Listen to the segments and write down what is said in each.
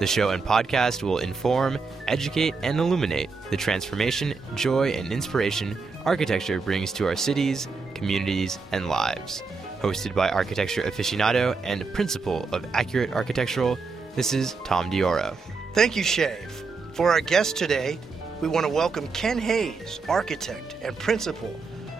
The show and podcast will inform, educate, and illuminate the transformation, joy, and inspiration architecture brings to our cities, communities, and lives. Hosted by architecture aficionado and principal of Accurate Architectural, this is Tom Dioro. Thank you, Shave. For our guest today, we want to welcome Ken Hayes, architect and principal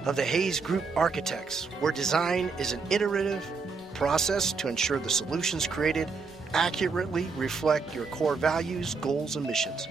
of the Hayes Group Architects, where design is an iterative process to ensure the solutions created accurately reflect your core values, goals, and missions.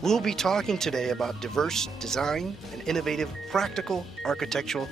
We'll be talking today about diverse design and innovative practical architectural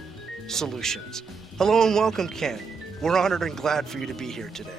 solutions. Hello and welcome, Ken. We're honored and glad for you to be here today.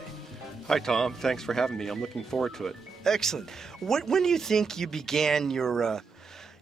Hi, Tom. Thanks for having me. I'm looking forward to it. Excellent. When, when do you think you began your uh,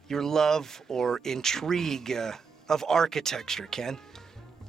your love or intrigue uh, of architecture, Ken?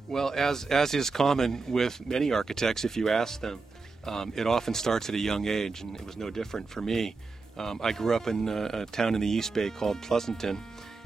Well, as as is common with many architects, if you ask them, um, it often starts at a young age, and it was no different for me. Um, I grew up in a, a, town in the East Bay called Pleasanton,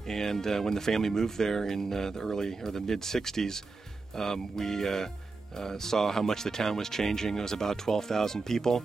and uh, when the family moved there in uh, the early or the mid '60s, um, we uh, uh, saw how much the town was changing. It was about 12,000 people,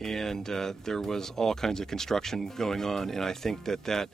and uh, there was all kinds of construction going on. And I think that that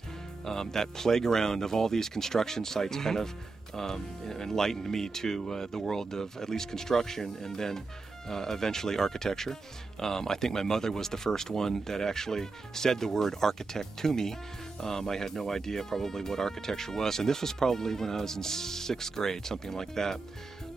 um, that playground of all these construction sites mm-hmm. kind of um, enlightened me to uh, the world of at least construction, and then uh, eventually architecture. Um, I think my mother was the first one that actually said the word architect to me. Um, I had no idea probably what architecture was, and this was probably when I was in sixth grade, something like that.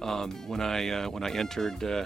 Um, when I uh, when I entered uh,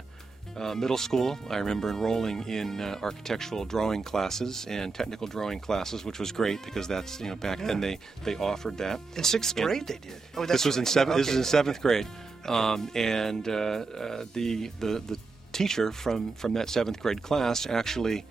uh, middle school, I remember enrolling in uh, architectural drawing classes and technical drawing classes, which was great because that's you know back yeah. then they, they offered that. In sixth grade, and they did. Oh, this was right. in seventh. Okay. This was in seventh okay. grade, um, and uh, uh, the the the teacher from, from that seventh grade class actually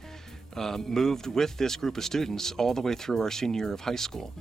um, moved with this group of students all the way through our senior year of high school.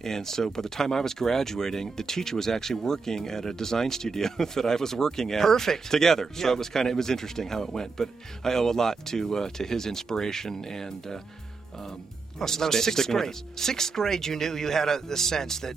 And so by the time I was graduating, the teacher was actually working at a design studio that I was working at. Perfect. Together. So yeah. it was kind of it was interesting how it went. But I owe a lot to uh, to his inspiration and. Uh, um, oh, so that was sixth grade. Sixth grade, you knew you had a, the sense that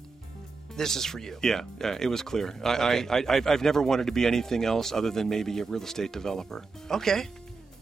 this is for you. Yeah, yeah it was clear. I, okay. I, I, have never wanted to be anything else other than maybe a real estate developer. Okay.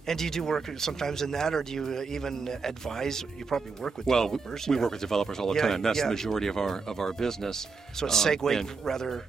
And do you do work sometimes in that, or do you uh, even advise? You probably work with well, developers. we, we yeah. work with developers all the yeah, time. That's the majority of our of our business. So it segued um, rather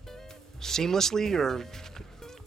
seamlessly, or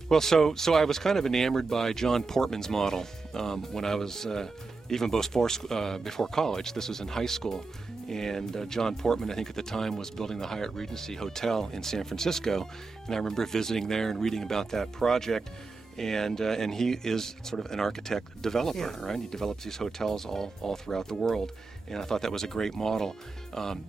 well, so so I was kind of enamored by John Portman's model um, when I was uh, even before uh, before college. This was in high school, and uh, John Portman, I think at the time, was building the Hyatt Regency Hotel in San Francisco. And I remember visiting there and reading about that project. And, uh, and he is sort of an architect developer, yeah. right? He develops these hotels all, all throughout the world. And I thought that was a great model. Um,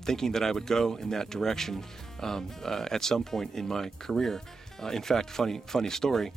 thinking that I would go in that direction um, uh, at some point in my career. Uh, in fact, funny, funny story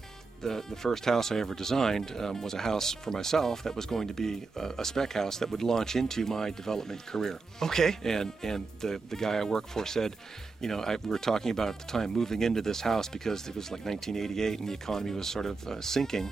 the, the first house I ever designed um, was a house for myself that was going to be a, a, spec house that would launch into my development career. Okay. And and the, the guy I work for said, you know, I, we were talking about at the time moving into this house because it was like 1988 and the economy was sort of uh, sinking.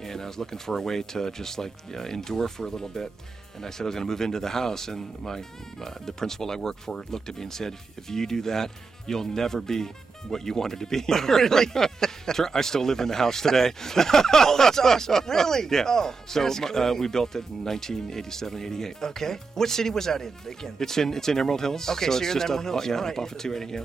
And I was looking for a way to just like uh, endure for a little bit. And I said I was going to move into the house. And my, uh, the principal I worked for looked at me and said, if, if you do that, you'll never be what you wanted to be. really? I still live in the house today. oh, that's awesome! Really? Yeah. Oh, so uh, we built it in 1987, 88. Okay. What city was that in again? It's in it's in Emerald Hills. Okay, so, so it's you're just in Emerald up, Hills. yeah, right. up off of 280. Yeah.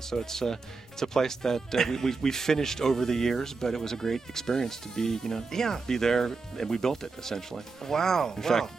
So it's uh, it's a place that uh, we, we we finished over the years, but it was a great experience to be you know yeah be there, and we built it essentially. Wow. In wow. fact.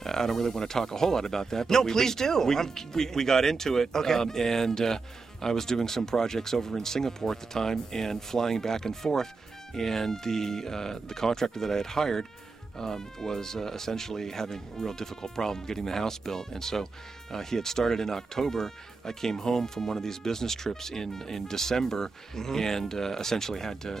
I don't really want to talk a whole lot about that. no, we, please we, do. We, we, we, got into it, okay. Um, and uh, I was doing some projects over in Singapore at the time and flying back and forth, and the uh, the contractor that I had hired um, was uh, essentially having a real difficult problem getting the house built, and so uh, he had started in October. I came home from one of these business trips in in December, mm-hmm. and uh, essentially had to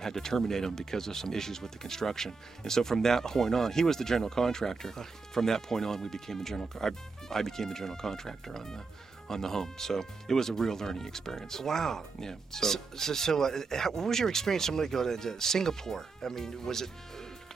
had to terminate him because of some issues with the construction. And so from that point on, he was the general contractor. From that point on, we became the general. I, I became the general contractor on the on the home. So it was a real learning experience. Wow. Yeah. So, So, so, so uh, how, what was your experience? Somebody go to, to Singapore. I mean, was it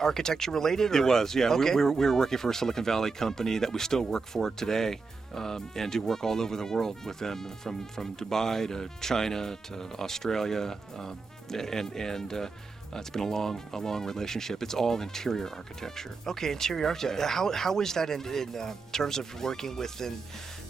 architecture related? it was, yeah. Okay. We, we, were, we were working for a Silicon Valley company that we still work for today, um, and do work all over the world with them, from from Dubai to China to Australia, um, and and. Uh, uh, it's been a long, a long relationship. It's all interior architecture. Okay, interior architecture. Yeah. How how is that in, in uh, terms of working within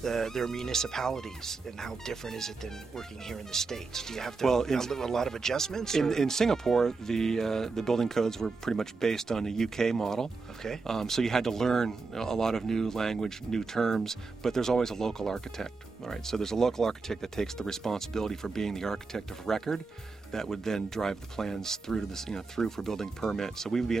the, their municipalities, and how different is it than working here in the states? Do you have to Well, in- a, lot of adjustments? In, in Singapore, the uh, the building codes were pretty much based on a UK model. Okay. Um, so you had to learn a lot of new language, new terms, but there's always a local architect. All right. So there's a local architect that takes the responsibility for being the architect of record, that would then drive the plans through to this, you know, through for building permits. So we be,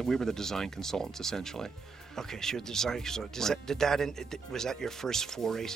we were the design consultants essentially. Okay, so you're designing. So does Right. that did that in, was that your first foray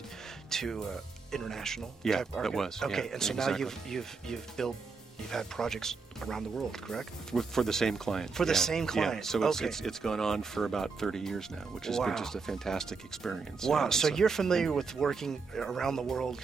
to uh, international? Yeah, type that was, yeah, Okay, and so yeah, now you've you've you've built you've had projects around the world, correct? With, for the same client. For the yeah, same yeah. So it's, okay. it's it's gone on for about 30 years now, which has Wow. been just a fantastic experience. Wow. Yeah, so you're familiar with working around the world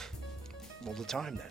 all the time, then?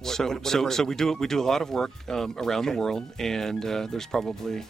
What- so, what- so, so we do we do a lot of work um, around Okay. the world, and uh, there's probably,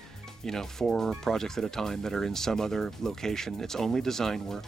you know, four projects at a time that are in some other location. It's only design work,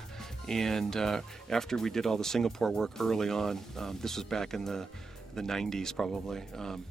and uh, after we did all the Singapore work early on, um, this was back in the the 90s probably. Um,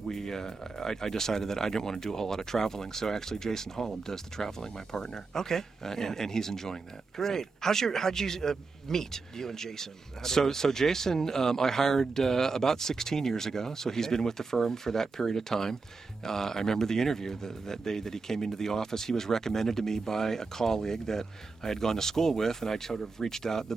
we, uh, I, I decided that I didn't want to do a whole lot of traveling, so actually Jason Hollum does the traveling, my partner. Okay. Uh, yeah. and, and he's enjoying that. Great. How's your how'd you uh, meet you and Jason? So, you- so Jason, um, I hired uh, about 16 years ago. So he's Okay. been with the firm for that period of time. Uh, I remember the interview the, that day that he came into the office. He was recommended to me by a colleague that I had gone to school with, and I sort of reached out. The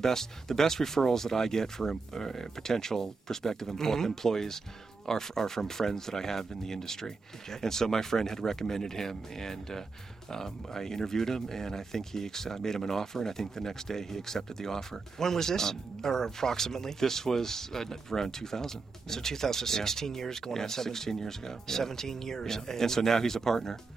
best, the best referrals that I get for um, uh, potential prospective empl- Mm-hmm. employees. Are, f- are from friends that I have in the industry, Okay. and so my friend had recommended him, and uh, um, I interviewed him, and I think he ex- I made him an offer, and I think the next day he accepted the offer. when was this, um, or approximately? This was uh, around 2000. so 2016 years going yeah, on 17, 16 years ago. Yeah. 17 years. Yeah. And, so now he's a partner.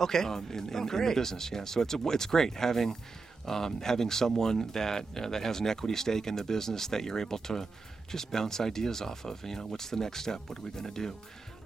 Okay. Um, in, in, Oh, in the business, yeah. So it's it's great having um, having someone that uh, that has an equity stake in the business that you're able to just bounce ideas off of. You know, what's the next step? What are we going to do?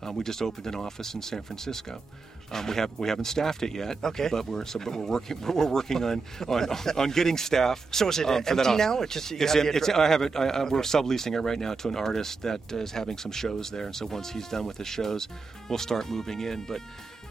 Um, we just opened an office in San Francisco. Um, we have we haven't staffed it yet. Okay. But we're so but we're working we're working on on, on getting staff. So is it um, empty now? Or just It's, have in, it's I have it. I, I, We're subleasing it right now to an artist that is having some shows there, and so once he's done with his shows, we'll start moving in. But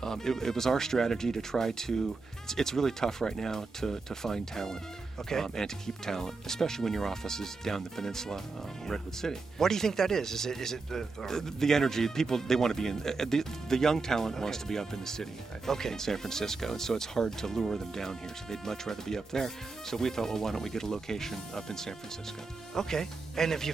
um, it, it was our strategy to try to. It's, it's really tough right now to, to find talent. Okay. Um, and to keep talent, especially when your office is down the peninsula, um, Redwood City. What do you think that is? Is it is it the, The, the energy, people they want to be in. uh, The, the young talent wants to be up in the city, think, Okay. in San Francisco, and so it's hard to lure them down here. So they'd much rather be up there. So we thought, well, why don't we get a location up in San Francisco? okay? And have you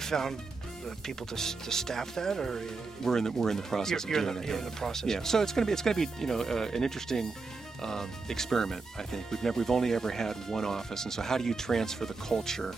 found uh, people to to staff that, or We're in the we're in the process You're- of doing the- that. you're yeah. in the process. Yeah. So it's gonna be it's gonna be you know uh, an interesting um, experiment. I think we've never we've only ever had one office, and so how do you transfer the culture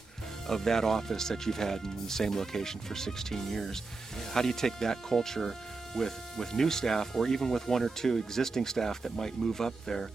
of that office that you've had in the same location for 16 years? How do you take that culture with with new staff, or even with one or two existing staff that might move up there?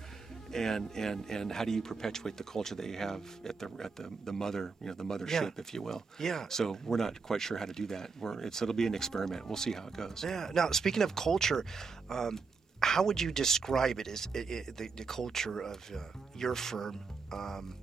And, and, and how do you perpetuate the culture that you have at the at the, the mother you know the mothership Yeah. if you will Yeah. so we're not quite sure how to do that we're, it's it'll be an experiment we'll see how it goes Yeah. Now, speaking of culture, um, how would you describe it? Is it, it, the, the culture of uh, your firm? Um,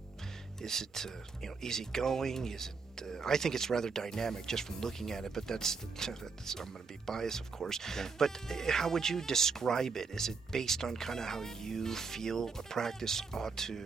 is it uh, you know easygoing? Is it? Uh, I think it's rather dynamic just from looking at it. But that's, that's I'm going to be biased, of course. Okay. But uh, how would you describe it? Is it based on kind of how you feel a practice ought to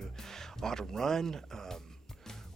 ought to run? Um,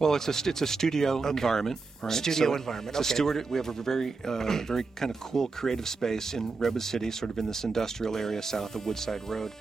Well, it's a it's a studio environment, right? Studio environment, It's a okay. steward. We have a very uh, very kind of cool creative space in Redwood City, sort of in this industrial area south of Woodside Road.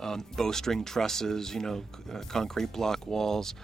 Um, bowstring trusses, you know, uh, concrete block walls,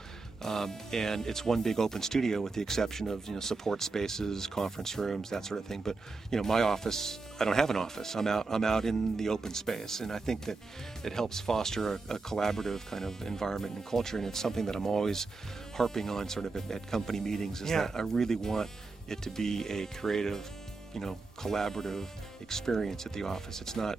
um, and it's one big open studio with the exception of you know support spaces, conference rooms, that sort of thing. But you know, my office, I don't have an office. I'm out. I'm out in the open space, and I think that it helps foster a, a collaborative kind of environment and culture. And it's something that I'm always harping on, sort of at, at company meetings, is Yeah. that I really want it to be a creative, you know, collaborative experience at the office. It's not,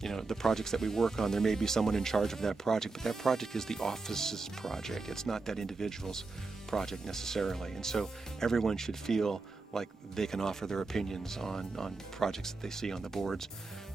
you know, the projects that we work on. There may be someone in charge of that project, but that project is the office's project. It's not that individual's project necessarily. And so everyone should feel like they can offer their opinions on, on projects that they see on the boards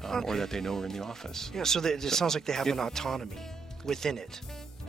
um, Okay. or that they know are in the office. Yeah, so they, it sounds like they have it- an autonomy within it,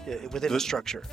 uh, within the, The- structure.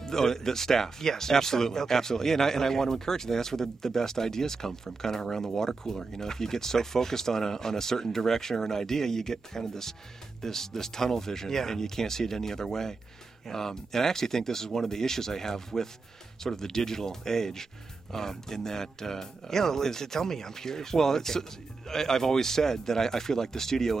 Oh, the staff. Yes, absolutely. Okay. absolutely. And I and I want to encourage that. That's where the, the best ideas come from, kind of around the water cooler. You know, if you get so focused on a on a certain direction or an idea, you get kind of this this this tunnel vision, Yeah. and you can't see it any other way. Yeah. Um, and I actually think this is one of the issues I have with sort of the digital age, um, in that. Uh, Yeah, uh, tell me. I'm curious. well, Okay. it's, I, I've always said that I, I feel like the studio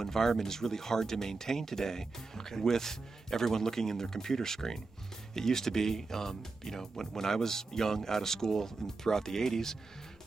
environment is really hard to maintain today Okay. with everyone looking in their computer screen. It used to be, um, you know, when, when I was young, out of school, and throughout the 80s,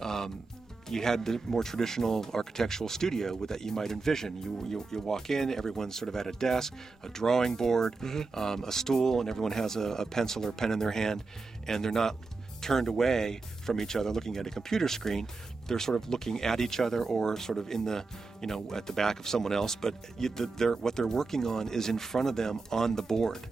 um, you had the more traditional architectural studio that you might envision. You, you, you walk in, everyone's sort of at a desk, a drawing board, um, a stool, and everyone has a, a pencil or pen in their hand, and they're not turned away from each other looking at a computer screen. They're sort of looking at each other or sort of in the you know at the back of someone else but you, the, they're, what they're working on is in front of them on the board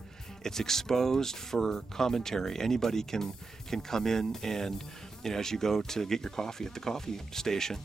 it's exposed for commentary anybody can can come in and you know as you go to get your coffee at the coffee station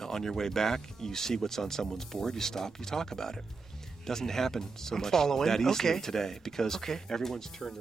on your way back you see what's on someone's board you stop you talk about it doesn't happen so I'm much following. that easily Okay. today because Okay. everyone's turned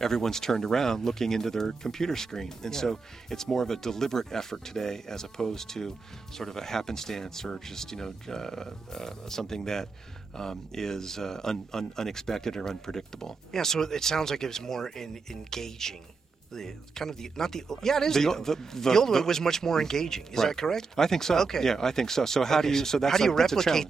everyone's turned around looking into their computer screen and Yeah. so it's more of a deliberate effort today as opposed to sort of a happenstance or just you know uh, uh, something that um, is uh, un, un, unexpected or unpredictable Yeah, so it sounds like it was more in, engaging. The kind of the not the yeah it is The the, old- the- the old one the- was much more engaging. Is Right. that correct? I think so. Okay. Yeah, I think so. So how Okay, do you? so So that's how do you a- replicate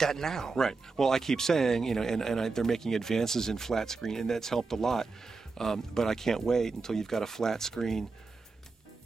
that now? Right. Well, I keep saying, you know, and, and I, they're making advances in flat screen, and that's helped a lot. Um, but I can't wait until you've got a flat screen,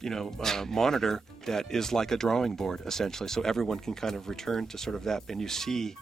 you know, uh, monitor that is like a drawing board essentially, so everyone can kind of return to sort of that, and you see.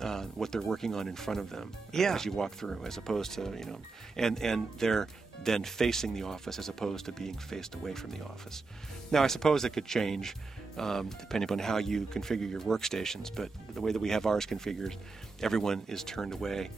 Uh, what they're working on in front of them Yeah. as you walk through, as opposed to you know, and and they're then facing the office as opposed to being faced away from the office. Now, I suppose it could change um, depending on how you configure your workstations, but the way that we have ours configured, everyone is turned away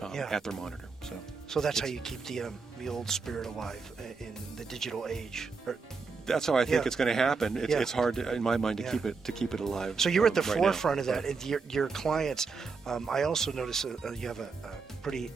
um, Yeah. at their monitor. So So that's how you keep the um, the old spirit alive uh, in the digital age. Or, that's how I think Yeah. it's going to happen. It's, Yeah. it's hard, to, in my mind, to Yeah. keep it to keep it alive. so you're at the um, right now. forefront of that. Your, your clients, um, I also notice uh, uh, you have a, a pretty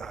um,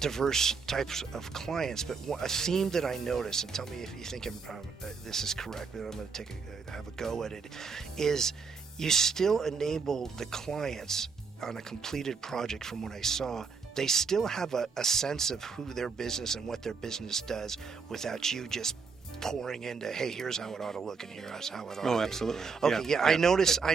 diverse types of clients. But a theme that I notice, and tell me if you think I'm, um, uh, this is correct, but I'm going to take a, uh, have a go at it, is you still enable the clients on a completed project. From what I saw, they still have a, a sense of who their business and what their business does without you just pouring into hey here's how it ought to look and here's how it ought to Oh, be. absolutely. okay Yeah, yeah, i yeah. noticed i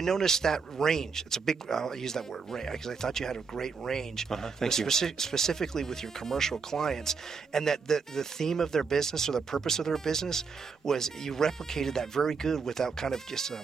noticed that range it's a big i'll use that word range because i thought you had a great range Uh-huh, thank you. speci- specifically with your commercial clients and that the, the theme of their business or the purpose of their business was you replicated that very good without kind of just um,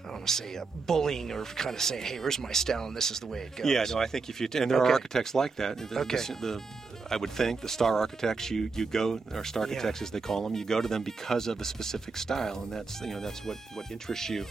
I don't want to say uh, bullying or kind of saying, "Hey, here's my style and this is the way it goes." Yeah, no, I think if you and there Okay. are architects like that. The, the- Okay. the- I would think the star architects you you go or star Yeah. architects as they call them, you go to them because of a specific style, and that's you know that's what what interests you.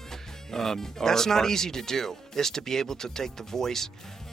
Um, That's are- not are- easy to do. Is to be able to take the voice,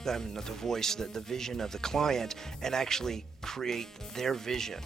I mean, not the voice, the, the vision of the client, and actually create their vision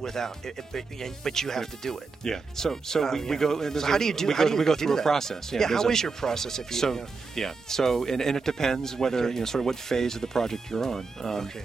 without. It, it- but- but you have to do it. Yeah. So so Uh, we, yeah. we go. So how do you do? We go, do we go through that? a process. Yeah. Yeah. how a- is your process? If you. So you know- yeah. So and, and it depends whether Okay. you know sort of what phase of the project you're on. Um, okay.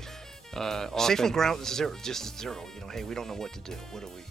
Uh, Say from ground zero, just zero. You know, hey, we don't know what to do. What do we?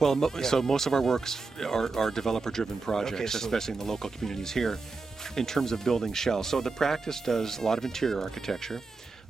Well, mo- Yeah. so most of our works are, are developer-driven projects, Okay, so- especially in the local communities here, in terms of building shells. So the practice does a lot of interior architecture.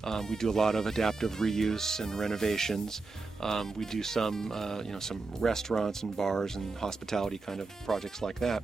Um, we do a lot of adaptive reuse and renovations. Um, we do some, uh, you know, some restaurants and bars and hospitality kind of projects like that.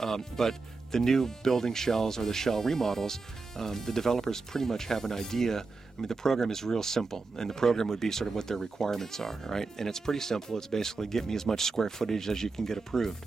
Um, but the new building shells or the shell remodels, um, the developers pretty much have an idea. I mean, the program is real simple, and the program would be sort of what their requirements are, right? And it's pretty simple. It's basically get me as much square footage as you can get approved,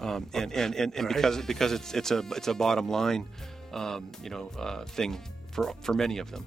um, and and, and, and Right. because because it's it's a it's a bottom line, um, you know, uh, thing for for many of them,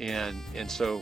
and and so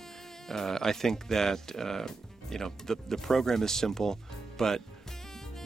uh, I think that uh, you know the the program is simple, but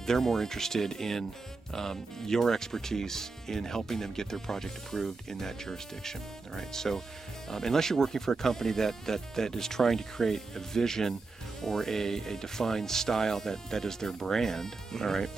they're more interested in um, your expertise in helping them get their project approved in that jurisdiction. All right. So, um, unless you're working for a company that, that that is trying to create a vision or a, a defined style that, that is their brand, Mm-hmm. all right,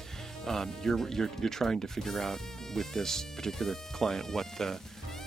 um, you're, you're, you're trying to figure out with this particular client what the,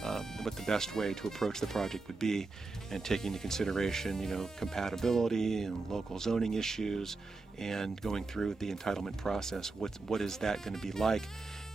um, what the best way to approach the project would be and taking into consideration, you know, compatibility and local zoning issues and going through the entitlement process. What, what is that going to be like?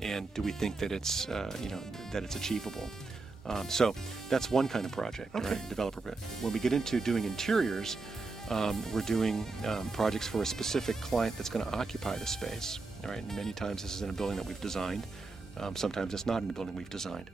And do we think that it's, uh, you know, that it's achievable? Um, so that's one kind of project, Okay. right? Developer. When we get into doing interiors, um, we're doing um, projects for a specific client that's going to occupy the space. All right, and many times this is in a building that we've designed. Um, sometimes it's not in a building we've designed,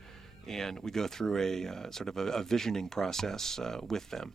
and we go through a uh, sort of a, a visioning process uh, with them,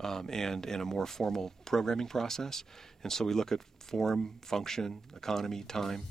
um, and and a more formal programming process. And so we look at form, function, economy, time,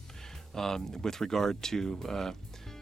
um, with regard to uh,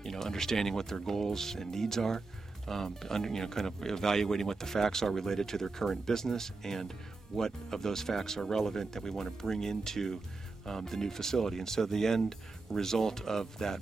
you know understanding what their goals and needs are, um, under, you know kind of evaluating what the facts are related to their current business and what of those facts are relevant that we want to bring into um, the new facility. And so the end result of that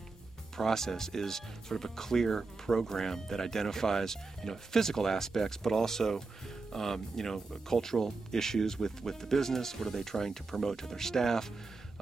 process is sort of a clear program that identifies you know physical aspects, but also um, you know cultural issues with with the business. What are they trying to promote to their staff?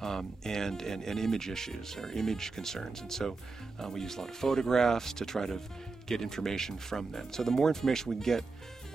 Um, and, and and image issues or image concerns. And so uh, we use a lot of photographs to try to get information from them. So the more information we get,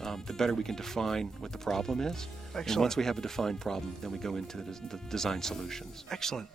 um, the better we can define what the problem is. And once we have a defined problem, then we go into the, the design solutions. Excellent.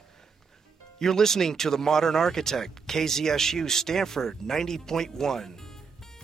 You're listening to The Modern Architect, KZSU Stanford 90.1.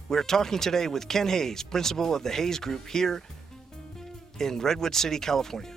We're talking today with Ken Hayes, principal of the Hayes Group here in Redwood City, California.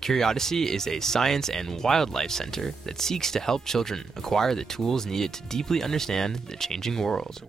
CuriOdyssey is a science and wildlife center that seeks to help children acquire the tools needed to deeply understand the changing world.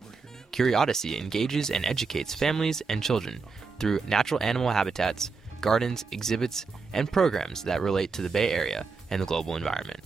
CuriOdyssey engages and educates families and children through natural animal habitats, gardens, exhibits, and programs that relate to the Bay Area and the global environment.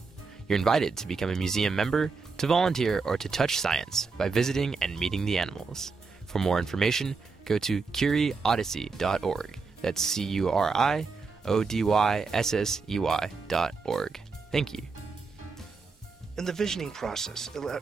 You're invited to become a museum member, to volunteer, or to touch science by visiting and meeting the animals. For more information, go to curiodyssey.org. That's C U R I O D Y S S E Y dot org. Thank you. In the visioning process, uh,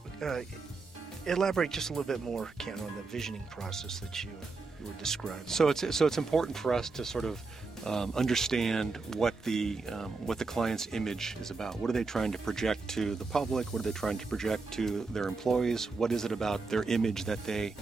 elaborate just a little bit more, Ken, on the visioning process that you, uh, you were describing. So it's so it's important for us to sort of um, understand what the um, what the client's image is about. What are they trying to project to the public? What are they trying to project to their employees? What is it about their image that they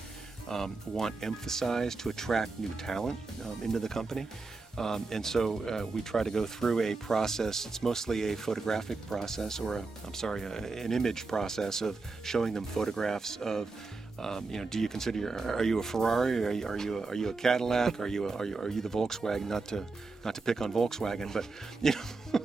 um, want emphasized to attract new talent um, into the company? Um, and so uh, we try to go through a process. It's mostly a photographic process, or I'm sorry, a, an image process of showing them photographs of um, you know, do you consider your, are you a Ferrari? Are you are you a, are you a Cadillac? Are you a, are you are you the Volkswagen? Not to not to pick on Volkswagen, but you know,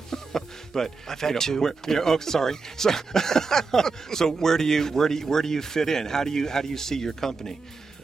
but I've had you know, two. Where, you know, oh, sorry. So so where do you where do you, where do you fit in? How do you how do you see your company?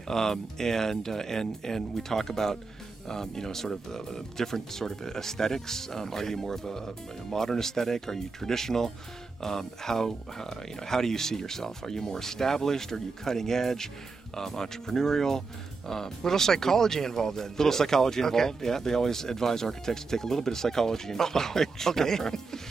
Um, and uh, and and we talk about. Um, you know, sort of uh, different sort of aesthetics. Um, Are you more of a, a modern aesthetic? Are you traditional? Um, how, how you know how do you see yourself? Are you more established? Are you cutting edge, um, entrepreneurial? Um, little psychology involved then. little too. psychology Okay. involved. Yeah, they always advise architects to take a little bit of psychology in college. okay.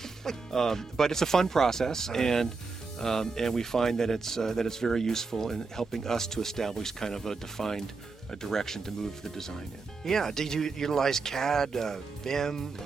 um, but it's a fun process, and um, and we find that it's uh, that it's very useful in helping us to establish kind of a defined uh direction to move the design in. Yeah. Did you utilize CAD, uh, BIM?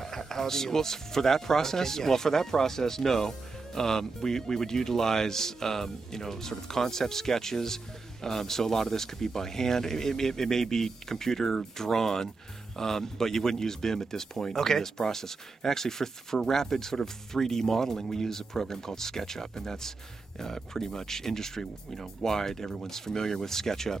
How do you? Well, for that process, Okay, yeah. well, for that process, no. Um, we, we would utilize, um, you know, sort of concept sketches. Um, so a lot of this could be by hand. It, it, it may be computer drawn, um, but you wouldn't use BIM at this point Okay. in this process. Actually, for for rapid sort of 3D modeling, we use a program called SketchUp, and that's uh, pretty much industry, you know, wide. Everyone's familiar with SketchUp.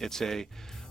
It's a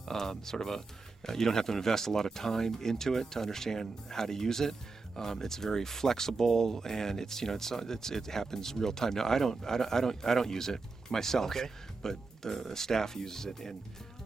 um, sort of a uh, you don't have to invest a lot of time into it to understand how to use it. Um, it's very flexible, and it's you know it's, it's it happens real time. Now I don't I don't I don't I don't use it myself, Okay. but the staff uses it, and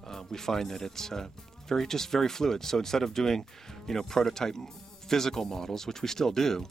uh, we find that it's uh, very just very fluid. So instead of doing you know prototype physical models, which we still do,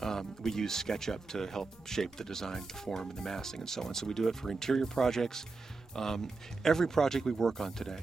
um, we use SketchUp to help shape the design, the form, and the massing, and so on. So we do it for interior projects. Um, every project we work on today,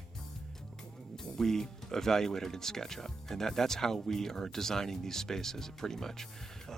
we evaluate it in SketchUp, and that, that's how we are designing these spaces, pretty much.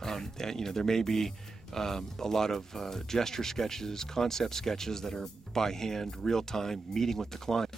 Um, and you know, there may be um, a lot of uh, gesture sketches, concept sketches that are by hand, real time, meeting with the client.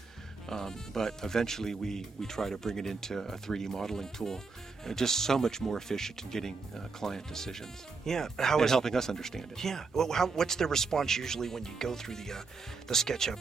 Um, but eventually, we, we try to bring it into a 3D modeling tool, and just so much more efficient in getting uh, client decisions Yeah. How and is helping us understand it. Yeah. Well, how, what's their response usually when you go through the uh, the SketchUp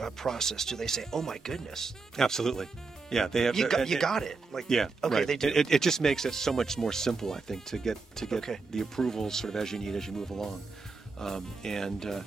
uh, process? Do they say, "Oh my goodness, Absolutely. Yeah, they have. you got you and- got it"? Like, Yeah. Okay, right. they do. It, it, it just makes it so much more simple, I think, to get to get Okay. the approvals sort of as you need as you move along, um, and uh,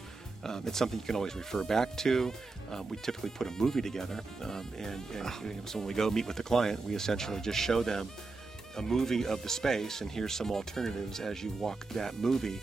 um, it's something you can always refer back to. Um, we typically put a movie together, um, and, and Ah. you know, so when we go meet with the client, we essentially just show them a movie of the space, and here's some alternatives as you walk that movie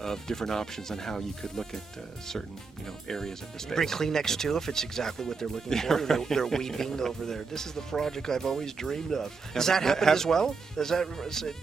of different options on how you could look at uh, certain you know areas of the space. Bring Kleenex too if it's exactly what they're looking for. and they're, they're weeping over there. This is the project I've always dreamed of. Does Have- that happen have- as well? Does that is it,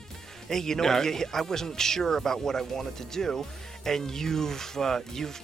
hey, you know, Yeah. I- You- I wasn't sure about what I wanted to do, and you've uh, you've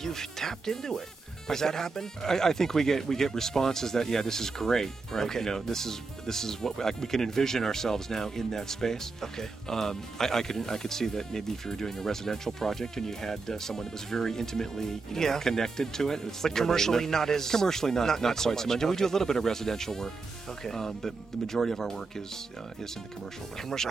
you've tapped into it. Does that happen? I, I think we get we get responses that yeah, this is great, right? Okay. You know, this is this is what we, we can envision ourselves now in that space. Okay. Um, I, I could I could see that maybe if you were doing a residential project and you had uh, someone that was very intimately you know, Yeah. connected to it, it's But commercially not as- commercially not not- not, not quite so much. much. And we do a little bit of residential work. Okay. Um, but the majority of our work is uh, is in the commercial realm. Commercial.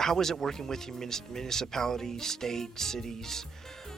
How is it working with your municipalities, state, cities?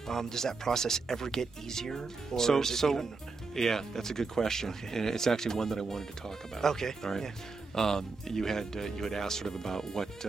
Um, does that process ever get easier? Or so is it so even- yeah that's a good question Okay. and it's actually one that i wanted to talk about Okay, all right um, you had uh, you had asked sort of about what uh,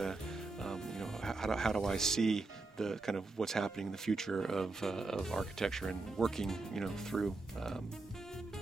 um, you know how, how, do, how do i see the kind of what's happening in the future of, uh, of architecture and working you know through um,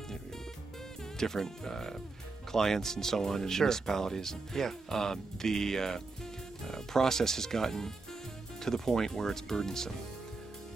you know, different uh, clients and so on and Sure. municipalities and Yeah. um, the uh, uh, process has gotten to the point where it's burdensome.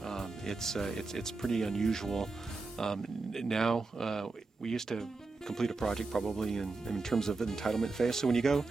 Um, it's, uh, it's, it's pretty unusual. Um, now, uh, we used to complete a project probably in, in terms of entitlement phase. So when you go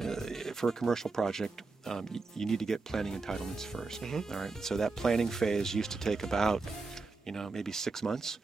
uh, for a commercial project, um, you, you need to get planning entitlements 1st All right. So that planning phase used to take about, you know, maybe six months,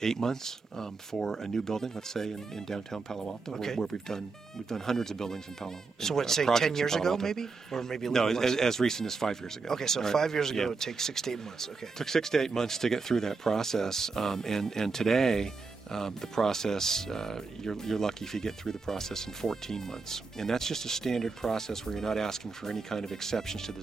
eight months um, for a new building. Let's say in, in downtown Palo Alto, Okay. where, where we've done we've done hundreds of buildings in Palo. So in, what? uh, Say ten years ago, maybe, or maybe a No, as, as recent as five years ago. Okay, so right? five years ago, Yeah. it takes six to eight months. Okay. took six to eight months to get through that process, um, and and today um, the process uh, you're you're lucky if you get through the process in 14 months, and that's just a standard process where you're not asking for any kind of exceptions to the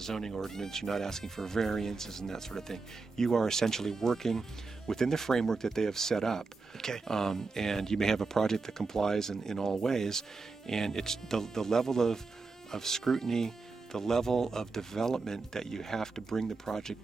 zoning ordinance, you're not asking for variances and that sort of thing. You are essentially working within the framework that they have set up. Okay. Um, and you may have a project that complies in, in all ways, and it's the, the level of, of scrutiny, the level of development that you have to bring the project,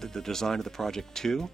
the, the design of the project to.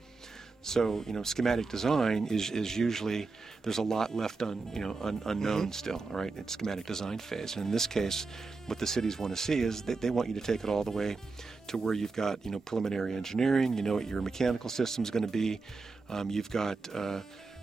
So, you know, schematic design is, is usually, there's a lot left un, you know, un, unknown still, all right? It's schematic design phase. And in this case, what the cities want to see is they, they want you to take it all the way to where you've got, you know, preliminary engineering, you know what your mechanical system's going to be, um, you've got, uh,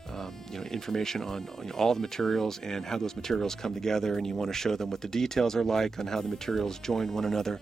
um, you know, information on you know, all the materials and how those materials come together, and you want to show them what the details are like on how the materials join one another,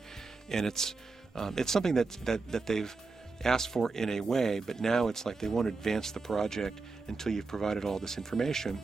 and it's um, it's something that that that they've asked for in a way, but now it's like they won't advance the project until you've provided all this information.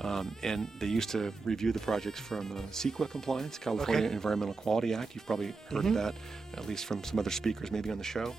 Um, and they used to review the projects from uh, CEQA compliance, California Okay. Environmental Quality Act. You've probably heard of that, at least from some other speakers maybe on the show.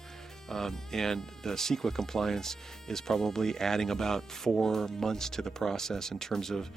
Um, and the CEQA compliance is probably adding about four months to the process in terms of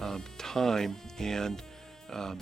um, time and um,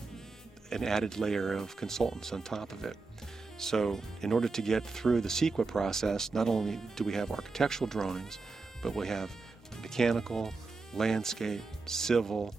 an added layer of consultants on top of it. So, in order to get through the CEQA process, not only do we have architectural drawings, but we have mechanical, landscape, civil.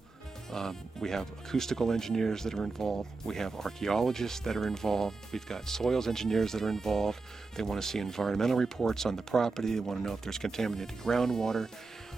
Um, we have acoustical engineers that are involved. We have archaeologists that are involved. We've got soils engineers that are involved. They want to see environmental reports on the property. They want to know if there's contaminated groundwater.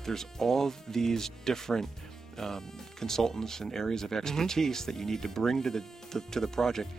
There's all these different um, consultants and areas of expertise that you need to bring to the, the to the project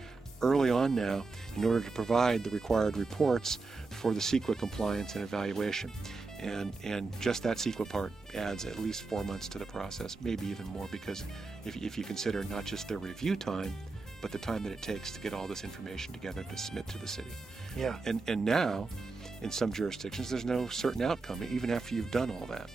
early on now in order to provide the required reports for the CEQA compliance and evaluation. And, and just that CEQA part adds at least four months to the process, maybe even more, because if, if you consider not just their review time, but the time that it takes to get all this information together to submit to the city. Yeah. And, and now, in some jurisdictions, there's no certain outcome, even after you've done all that.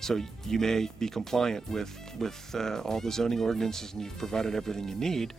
So you may be compliant with, with uh, all the zoning ordinances and you've provided everything you need,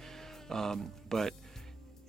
um, but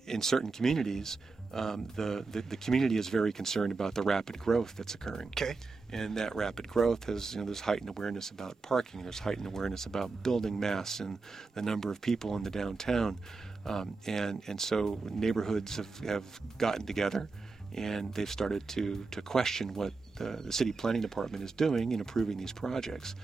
in certain communities, um, the, the, the community is very concerned about the rapid growth that's occurring. Okay. And that rapid growth has, you know, there's heightened awareness about parking, there's heightened awareness about building mass and the number of people in the downtown. Um, and, and so neighborhoods have, have gotten together and they've started to, to question what the, the city planning department is doing in approving these projects.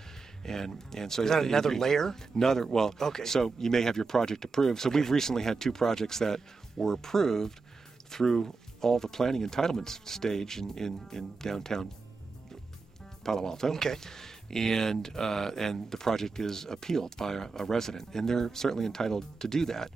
And, and so Is that it- another it- layer? Another, well, Okay. so you may have your project approved. So we've recently had two projects that were approved through all the planning entitlements stage in, in, in downtown Palo Alto. Okay. And, uh, and the project is appealed by a, a resident, and they're certainly entitled to do that.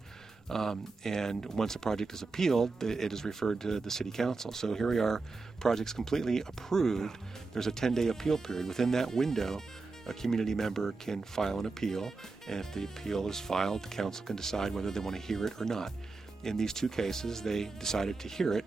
Um, and once a project is appealed, it is referred to the city council. So here we are, projects completely approved. There's a 10 day appeal period. Within that window, a community member can file an appeal, and if the appeal is filed, the council can decide whether they want to hear it or not. In these two cases, they decided to hear it,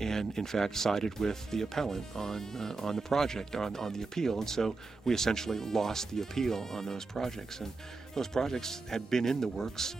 and in fact sided with the appellant on uh, on the project on on the appeal, and so we essentially lost the appeal on those projects, and those projects had been in the works.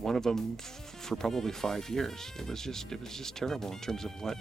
One of them f- for probably five years. It was just it was just terrible in terms of what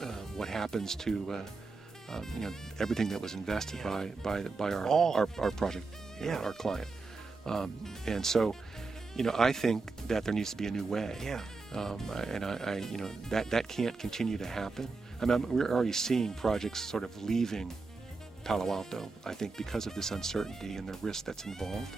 uh, what happens to uh, um, you know everything that was invested Yeah. by by by our our, our project, you know, our client, um, and so you know I think that there needs to be a new way. Yeah. Um, and I, I, you know, that that can't continue to happen. I mean, I'm- we're already seeing projects sort of leaving Palo Alto. I think because of this uncertainty and the risk that's involved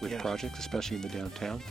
with Yeah. projects, especially in the downtown.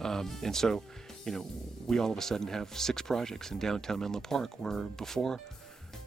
Um, and so, you know, we all of a sudden have six projects in downtown Menlo Park, where before,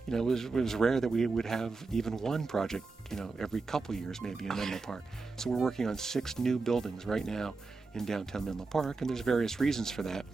you know, it was, it was rare that we would have even one project, you know, every couple years maybe in Menlo Park. So we're working on six new buildings right now in downtown Menlo Park, and there's various reasons for that.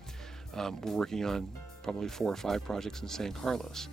Um, we're working on probably four or five projects in San Carlos,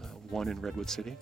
uh, one in Redwood City.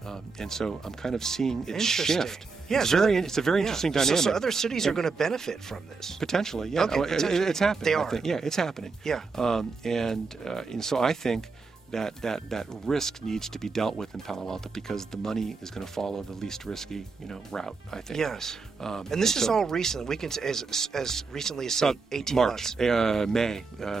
Um, and so I'm kind of seeing it shift. Yeah, it's so very, that- it's a very yeah. interesting So- dynamic. So, other cities are going to benefit from this. Potentially, yeah. Okay, Oh, it- it- it's happening. They are. Yeah, it's happening. Yeah. Um, and, uh, and so I think that, that that risk needs to be dealt with in Palo Alto because the money is going to follow the least risky, you know, route. I think. Yes. Um, and this is so- all recent. We can say as as recently as say Uh, 18 March, months. uh, May, uh,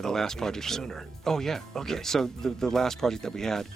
the Oh, last project. sooner. Oh yeah. Okay. So the the last project that we had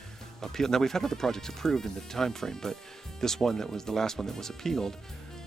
appealed. Now we've had other projects approved in the time frame, but this one that was the last one that was appealed,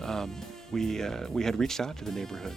um, we uh, we had reached out to the neighborhood.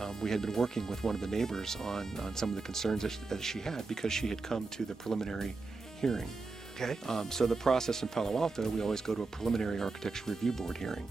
Um, we had been working with one of the neighbors on on some of the concerns that she, that she had because she had come to the preliminary hearing. Okay. Um, so the process in Palo Alto, we always go to a preliminary architecture review board hearing.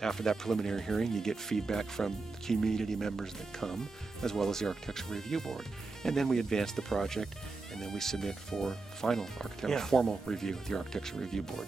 After that preliminary hearing, you get feedback from the community members that come, as well as the architecture review board, and then we advance the project, and then we submit for final architecture Yeah. formal review at the architecture review board.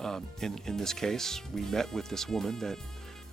Um, in in this case, we met with this woman that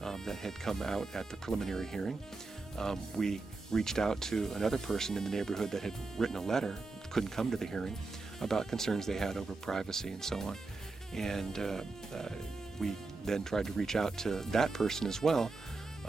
um, that had come out at the preliminary hearing. Um, we reached out to another person in the neighborhood that had written a letter, couldn't come to the hearing, about concerns they had over privacy and so on. And uh, uh, we then tried to reach out to that person as well.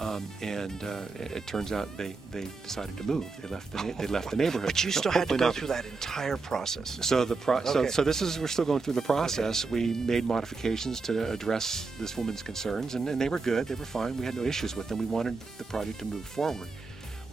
Um, and uh, it, it turns out they, they decided to move. They left the na- they left the neighborhood. But you So still had to go not- through that entire process. so the pro- so, Okay. so this is we're still going through the process. We made modifications to address this woman's concerns, and, and they were good. They were fine. We had no issues with them. We wanted the project to move forward.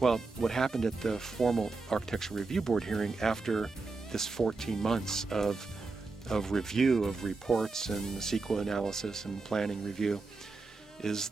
Well, what happened at the formal architectural review board hearing after this 14 months of of review of reports and CEQA analysis and planning review is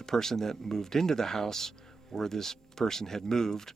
the person that moved into the house where this person had moved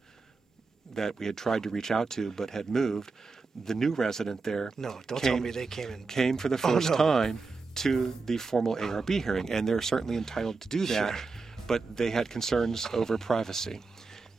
that we had tried to reach out to but had moved. The new resident there No, don't came, tell me they came in. came for the Oh, first no. time to the formal ARB hearing, and they're certainly entitled to do that, Sure. but they had concerns over privacy.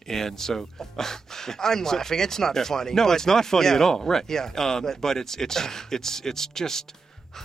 And so, I'm laughing. It's not yeah. funny. No, but- it's not funny yeah, at all, right? Yeah. Um, but- but, it's it's it's it's just,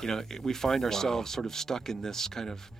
you know, we find ourselves sort of stuck in this kind of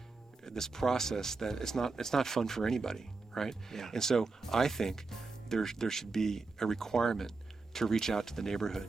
this process that it's not it's not fun for anybody, right? Yeah. And so I think there there should be a requirement to reach out to the neighborhood.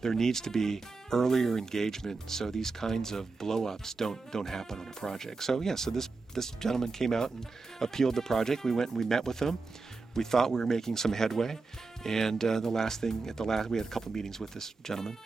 There needs to be earlier engagement so these kinds of blow-ups don't don't happen on a project. So yeah, so this this gentleman came out and appealed the project. We went and we met with them. We thought we were making some headway, and uh, the last thing at the last we had a couple meetings with this gentleman.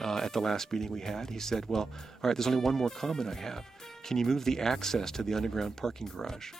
Uh, at the last meeting we had, he said, "Well, all right, there's only one more comment I have. Can you move the access to the underground parking garage?"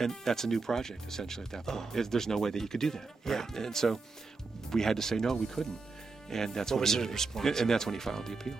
And that's a new project essentially at that point. Is- There's no way that you could do that. right? Yeah. And so we had to say no, we couldn't. And that's What when was he- his response? And that's when he filed the appeal.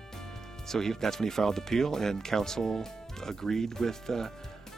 so he, that's when he filed the appeal, and council agreed with uh,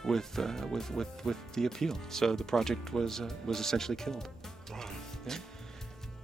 with, uh, with with with the appeal. So the project was uh, was essentially killed. Yeah.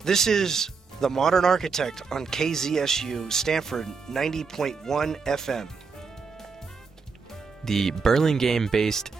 This is the Modern Architect on KZSU Stanford 90.1 FM. The Burlingame based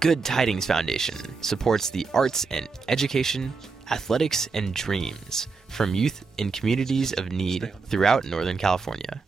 Good Tidings Foundation supports the arts and education, athletics, and dreams from youth in communities of need throughout Northern California.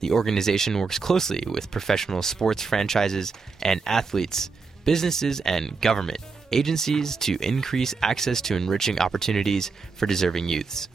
The organization works closely with professional sports franchises and athletes, businesses, and government agencies to increase access to enriching opportunities for deserving youths.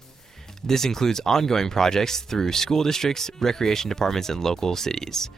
This includes ongoing projects through school districts, recreation departments, and local cities.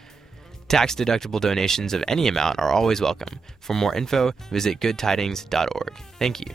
Tax deductible donations of any amount are always welcome. For more info, visit goodtidings.org. Thank you.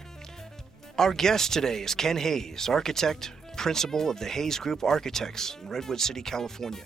Our guest today is Ken Hayes, architect, principal of the Hayes Group Architects in Redwood City, California.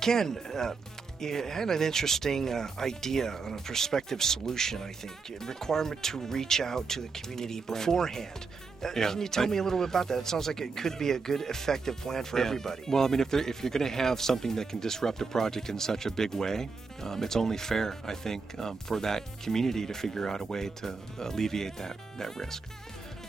Ken, uh, you had an interesting uh, idea on a prospective solution, I think. A requirement to reach out to the community beforehand. Uh, Yeah, Can you tell I- me a little bit about that? It sounds like it could be a good, effective plan for Yeah. everybody. Well, I mean, if, if you're going to have something that can disrupt a project in such a big way, um, it's only fair, I think, um, for that community to figure out a way to alleviate that, that risk.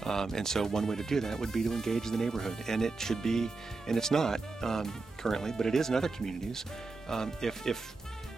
Um, and so, one way to do that would be to engage the neighborhood. And it should be, and it's not um, currently, but it is in other communities. Um, if, if,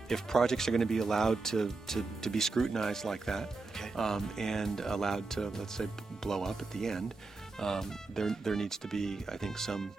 if projects are going to be allowed to, to, to be scrutinized like that, Okay. um, and allowed to, let's say, blow up at the end, um, there, there needs to be, I think, some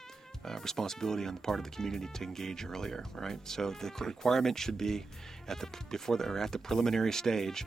uh, responsibility on the part of the community to engage earlier, right? So the requirement should be at the before the, or at the preliminary stage,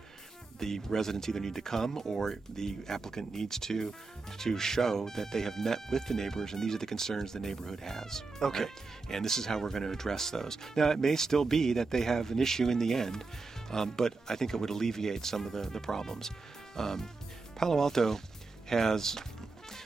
the residents either need to come or the applicant needs to to show that they have met with the neighbors and these are the concerns the neighborhood has. Okay. right? And this is how we're going to address those. Now, it may still be that they have an issue in the end, um, but I think it would alleviate some of the, the problems. Um, Palo Alto has,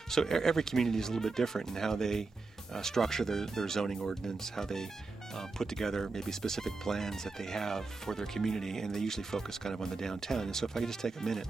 so every community is a little bit different in how they uh, structure their, their zoning ordinance, how they uh, put together maybe specific plans that they have for their community, and they usually focus kind of on the downtown. And so if I could just take a minute.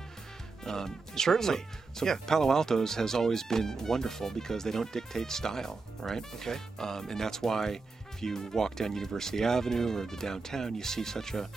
Um, Certainly. So, so Yeah. Palo Alto's has always been wonderful because they don't dictate style, right? Okay. Um, and that's why if you walk down University Avenue or the downtown, you see such a,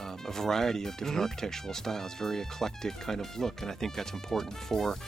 um, a variety of different architectural styles, very eclectic kind of look. And I think that's important for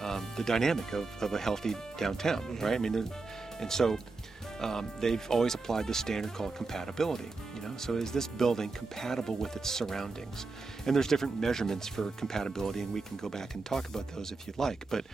um, the dynamic of, of a healthy downtown, right? I mean, and so um, they've always applied this standard called compatibility. You know, so is this building compatible with its surroundings? And there's different measurements for compatibility, and we can go back and talk about those if you'd like. But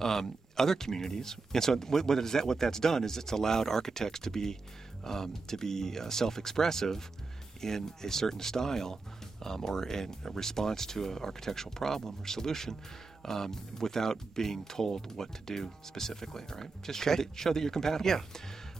um, other communities, and so what, what is that? What that's done is it's allowed architects to be um, to be uh, self-expressive in a certain style um, or in a response to an architectural problem or solution. Um, without being told what to do specifically, right? Just show, Okay. that, show that you're compatible Yeah.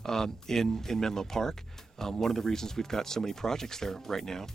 Um, in in Menlo Park. Um, one of the reasons we've got so many projects there right now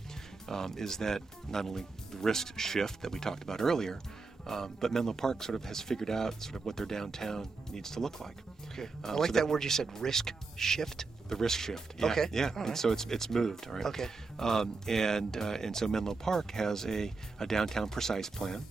um, is that not only the risk shift that we talked about earlier, um, but Menlo Park sort of has figured out sort of what their downtown needs to look like. Okay. I Um, like so that word you said, risk shift. The risk shift. Yeah, Okay. Yeah. All And so it's it's moved. All right. Okay. Um, and uh, and so Menlo Park has a, a downtown precise plan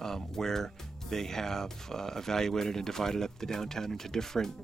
um, where they have uh, evaluated and divided up the downtown into different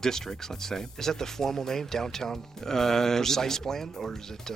districts. Let's say. Is that the formal name, downtown Uh, precise plan, or is it? Uh,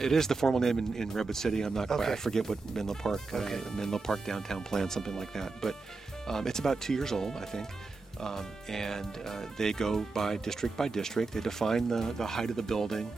It is the formal name in, in Redwood City. I'm not quite. Okay. I forget what Menlo Park, uh, Okay. Menlo Park downtown plan, something like that. But um, it's about two years old, I think. Um, and uh, they go by district by district. They define the, the height of the building.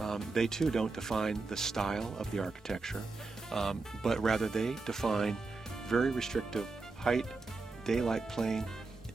Um, they too don't define the style of the architecture, um, but rather they define very restrictive height, daylight plane,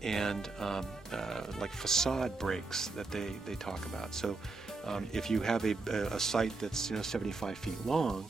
and um, uh, like facade breaks that they, they talk about. So um, if you have a, a, site that's you know 75 feet long,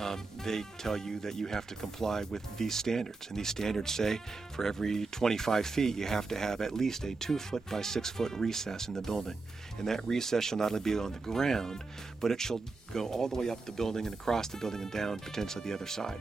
um, they tell you that you have to comply with these standards. And these standards say for every 25 feet, you have to have at least a two foot by six foot recess in the building. And that recess shall not only be on the ground, but it shall go all the way up the building and across the building and down potentially the other side.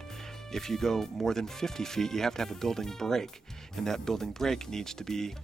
If you go more than 50 feet, you have to have a building break. And that building break needs to be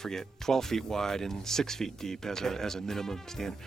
forget, 12 feet wide and six feet deep as, Okay. a, as a minimum standard.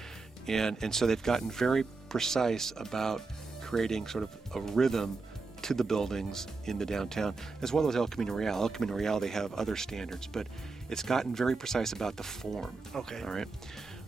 And, and so they've gotten very precise about creating sort of a rhythm to the buildings in the downtown, as well as El Camino Real. El Camino Real, they have other standards, but it's gotten very precise about the form. Okay. All right.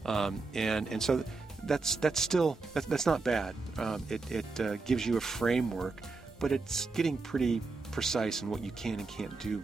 um, and and so that's that's still that's, that's not bad. Um, it it uh, gives you a framework, but it's getting pretty precise in what you can and can't do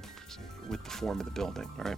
with the form of the building. All right,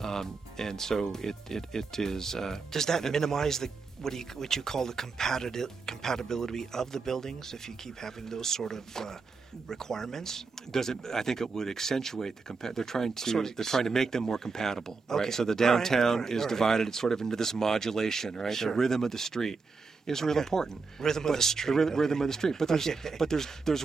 um, and so it it, it is. Uh, Does that minimize the what do you what you call the compatib- compatibility of the buildings if you keep having those sort of uh, requirements? does it? I think it would accentuate the compa- They're trying to Sort of they're trying to make them more compatible, Okay. right? So the All right, downtown all right, is right. divided sort of into this modulation, right? Sure. The rhythm of the street is real Okay. important. Rhythm of But the street, rhythm, rhythm okay. of the street. But there's but there's there's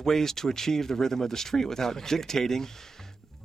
ways to achieve the rhythm of the street without dictating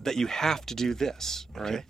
that you have to do this, right?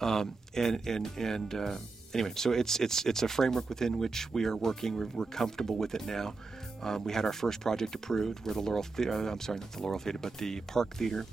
Um, and and and uh, anyway, so it's it's it's a framework within which we are working. We're, we're comfortable with it now. Um, we had our first project approved, where the Laurel, Thea- uh, I'm sorry, not the Laurel Theater, but the Park Theater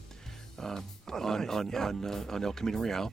um, Oh, on nice, on yeah. on, uh, on El Camino Real.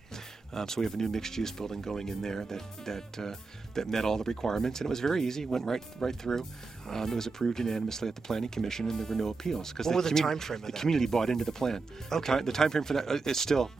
Um, so we have a new mixed-use building going in there that that uh, that met all the requirements, and it was very easy. Went right right through. Um, it was approved unanimously at the Planning Commission, and there were no appeals because What the, was the commu- time frame of the community bought into the plan. Okay. The, time, the time frame for that uh, still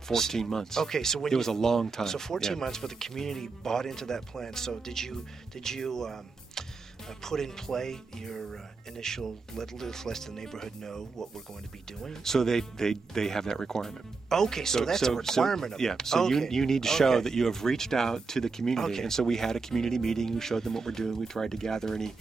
14 months. Okay, so when it you- was a long time. So 14 yeah. months, but the community bought into that plan. So did you did you um, uh, put in play your uh, initial let, let the neighborhood know what we're going to be doing? So they, they, they have that requirement. Okay, so, that's a requirement of yeah. So you, Okay. you need to show Okay. that you have reached out to the community, Okay. and so we had a community meeting. We showed them what we're doing. We tried to gather any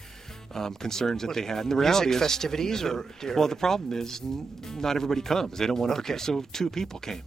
um, concerns that What, they had. And the music reality is, festivities or- well, the problem is n- not everybody comes. They don't want to. Okay. So two people came.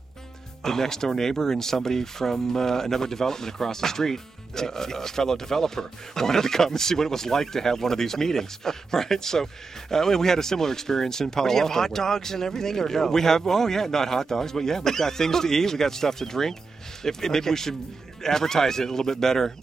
The Oh. next door neighbor and somebody from uh, another development across the street. uh, a a fellow developer wanted to come and see what it was like to have one of these meetings, right? So, uh, we had a similar experience in Palo But do you have hot dogs and everything, or no? we have, oh yeah, not hot dogs, but yeah, we've got things to eat. we've got stuff to drink. If, Maybe Okay. we should advertise it a little bit better.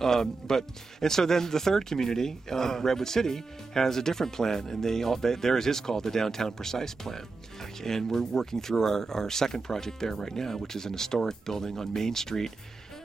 Um, but and so then the third community, uh, Uh-huh. Redwood City, has a different plan, and they all they, theirs is called the Downtown Precise Plan. Okay. And we're working through our, our second project there right now, which is an historic building on Main Street.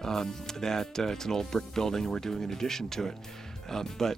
Um, that uh, it's an old brick building, and we're doing an addition to it. Um, but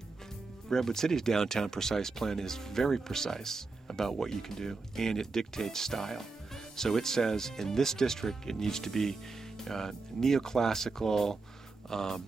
Redwood City's downtown precise plan is very precise about what you can do, and it dictates style. So it says in this district it needs to be uh, neoclassical, um,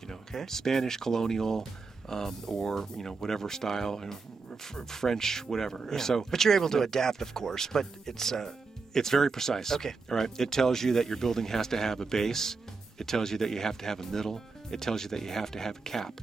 you know, Okay. Spanish colonial, um, or you know whatever style, you know, f- French, whatever. Yeah. So, but you're able to adapt, of course. But it's uh, it's very precise. Okay. All right. It tells you that your building has to have a base. It tells you that you have to have a middle. It tells you that you have to have a cap.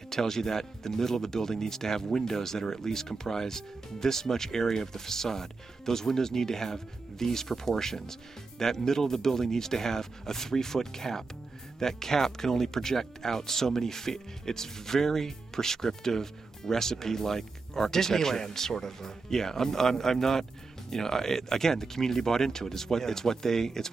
It tells you that the middle of the building needs to have windows that are at least comprise this much area of the facade. Those windows need to have these proportions. That middle of the building needs to have a three foot cap. That cap can only project out so many feet. It's very prescriptive, recipe like architecture. Disneyland sort of. Yeah, I'm, I'm, I'm not. You know, I, it, again, the community bought into it. It's what Yeah. it's what they it's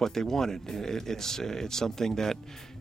what they wanted. It, it's uh, it's something that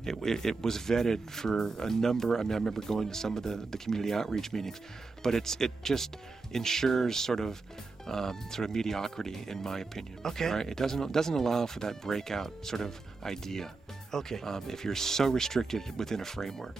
it, it, it was vetted for a number. I mean, I remember going to some of the, the community outreach meetings, but it's it just ensures sort of um, sort of mediocrity, in my opinion. Okay. Right? It doesn't doesn't allow for that breakout sort of idea. okay. Um, if you're so restricted within a framework.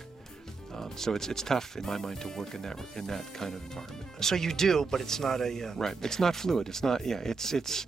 Um, so it's it's tough in my mind to work in that in that kind of environment. so you do, but it's not a. Uh, Right. It's not fluid. It's not. Yeah. It's it's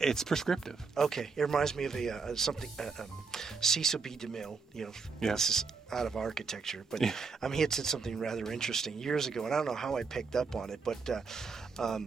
it's prescriptive. Okay, it reminds me of a uh, something uh, um, Cecil B. DeMille. You know, Yeah. this is out of architecture, but Yeah. um, he had said something rather interesting years ago, and I don't know how I picked up on it, but uh, um,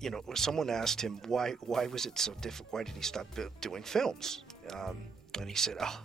you know, someone asked him why why was it so difficult? Why did he stop doing films? Um, and he said, "Oh,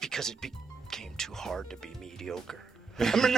because it became too hard to be mediocre." I mean,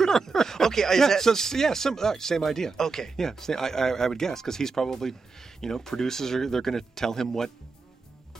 no. okay, yeah. that, so yeah. Some uh, same idea. okay. Yeah. Same, I, I I would guess because he's probably, you know, producers are they're going to tell him what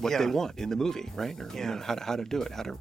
what they want in the movie, right? Or you know, how to how to do it, how to.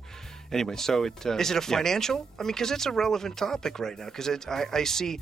Anyway, so it uh, Is it a yeah. financial? I mean, because it's a relevant topic right now. Because I, I see,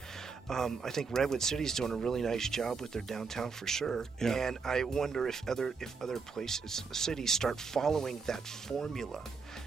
um, I think Redwood City's doing a really nice job with their downtown for sure. Yeah. And I wonder if other if other places, cities, start following that formula.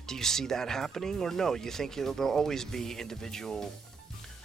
Do you see that happening, or no? You think it'll, there'll always be individual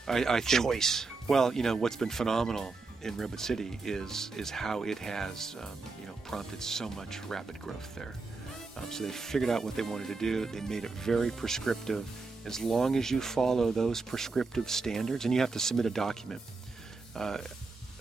I, I think, choice? Well, you know what's been phenomenal in Redwood City is is how it has um, you know prompted so much rapid growth there. Um, so they figured out what they wanted to do. They made it very prescriptive. As long as you follow those prescriptive standards, and you have to submit a document. Uh,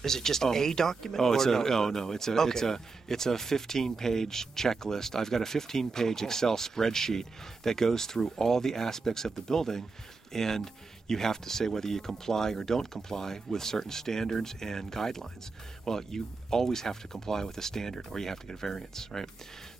Is it just Oh. a document? Oh, it's no? a oh no, it's a it's a it's a 15-page checklist. I've got a 15-page Excel spreadsheet that goes through all the aspects of the building, and you have to say whether you comply or don't comply with certain standards and guidelines. Well, you always have to comply with a standard, or you have to get a variance, right?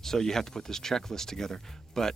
So you have to put this checklist together. But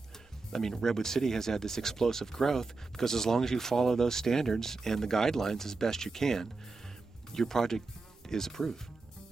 I mean, Redwood City has had this explosive growth because as long as you follow those standards and the guidelines as best you can, your project is approved,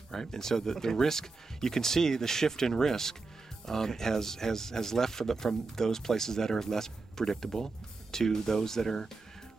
right? And so the, Okay. the risk, you can see the shift in risk um, Okay. has has has left from, the, from those places that are less predictable to those that are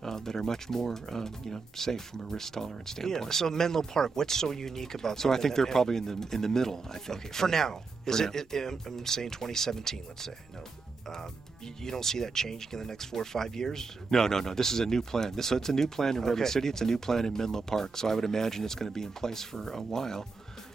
uh, that are much more um, you know safe from a risk tolerance standpoint. Yeah. So Menlo Park, what's so unique about? so I think they're that- probably in the in the middle. I think Okay, for now. For Is now. it, it- I'm- saying 2017, let's say. No. Um, you, you don't see that changing in the next four or five years? No, no, no. This is a new plan. This, so it's a new plan in Redwood Okay. City. It's a new plan in Menlo Park. So I would imagine it's going to be in place for a while.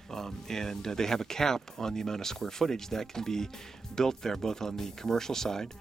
Um, and uh, they have a cap on the amount of square footage that can be built there, both on the commercial side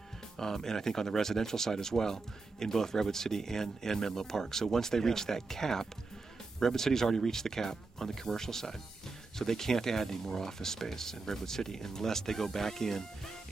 um, and I think on the residential side as well, in both Redwood City and, and Menlo Park. So once they Yeah. reach that cap, Redwood City's already reached the cap on the commercial side. So they can't add any more office space in Redwood City unless they go back in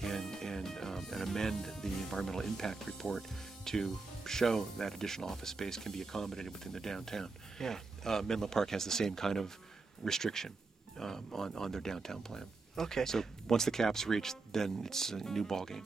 and, and, um, and amend the environmental impact report to show that additional office space can be accommodated within the downtown. Yeah. Uh, Menlo Park has the same kind of restriction um, on, on their downtown plan. Okay. So once the cap's reached, then it's a new ballgame.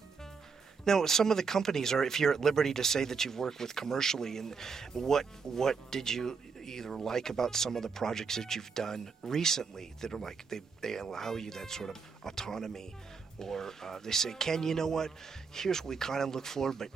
Now, some of the companies are, if you're at liberty to say that you've worked with commercially, and what what did you either like about some of the projects that you've done recently that are like they, they allow you that sort of autonomy, or uh, they say, Ken, you know what? Here's what we kind of look for, but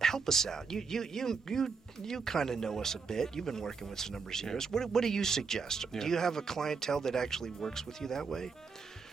help us out. You you you you you kind of know us a bit. You've been working with us a number of Yeah. years. What what do you suggest? Yeah. Do you have a clientele that actually works with you that way?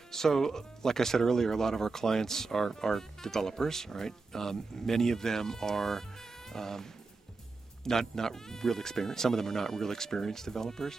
So, like I said earlier, a lot of our clients are, are developers, right? Um, many of them are um, not not real experienced. Some of them are not real experienced developers.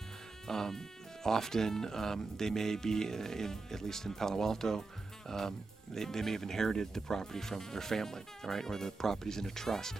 Um, often, um, they may be in at least in Palo Alto. Um, they, they may have inherited the property from their family, right, or the property's in a trust.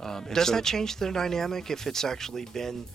Um, Does so- that change the dynamic if it's actually been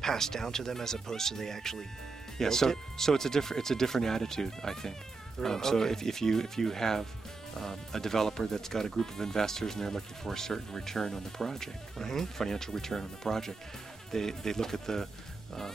passed down to them as opposed to they actually Yeah, so it? so it's a different it's a different attitude, I think. Really? Um, so Okay. if, if you if you have um, a developer that's got a group of investors and they're looking for a certain return on the project, right? Mhm. financial return on the project, they they look at the um,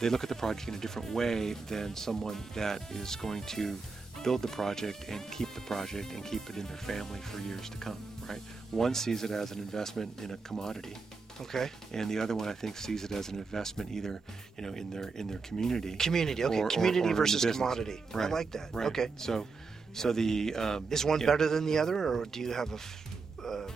they look at the project in a different way than someone that is going to build the project and keep the project and keep it in their family for years to come. Right? One sees it as an investment in a commodity, Okay. and the other one I think sees it as an investment either you know in their in their community. Community. Okay. or- or- community or the versus commodity. I Right, like that. Right. Okay. So, so the um, Is one better than the other, or do you have a f- uh,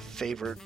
favored?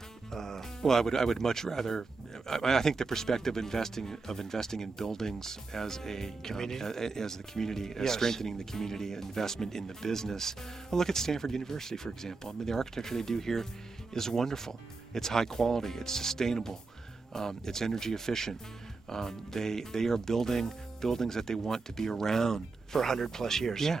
Uh, Well, I would I would much rather. I, I think the perspective of investing of investing in buildings as a um, Community? a- as the community, as Yes. strengthening the community, investment in the business. Well, look at Stanford University, for example. I mean, the architecture they do here is wonderful. It's high quality. It's sustainable. Um, it's energy efficient. Um, they they are building buildings that they want to be around for 100 plus years. Yeah.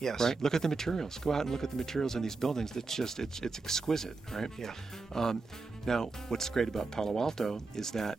Yes. Right. Look at the materials. Go out and look at the materials in these buildings. It's just it's it's exquisite. Right. Yeah. Um, now, what's great about Palo Alto is that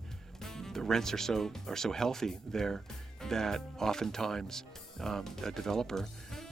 the rents are so are so healthy there that oftentimes um, a developer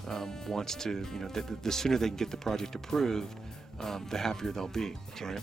um, wants to you know the, the, sooner they can get the project approved, um, the happier they'll be. Okay. Right.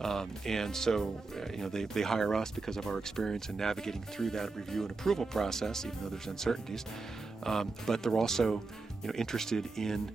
Um, and so, uh, you know, they, they hire us because of our experience in navigating through that review and approval process, even though there's uncertainties. Um, but they're also, you know, interested in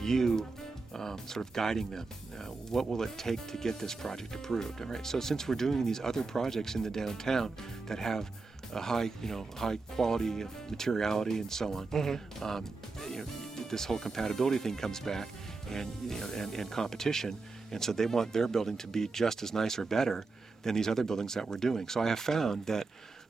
you um, sort of guiding them. Uh, what will it take to get this project approved? All right. So since we're doing these other projects in the downtown that have a high, you know, high quality of materiality and so on, Mm-hmm. um, you know, this whole compatibility thing comes back, and you know, and, and competition, and so they want their building to be just as nice or better than these other buildings that we're doing. So I have found that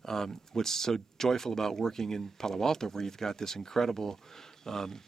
um, what's so joyful about working in Palo Alto, where you've got this incredible um,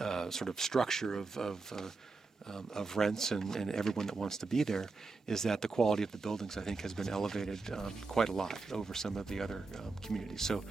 uh, sort of structure of of, uh, um, of rents and, and everyone that wants to be there, is that the quality of the buildings I think has been elevated um, quite a lot over some of the other um, communities. So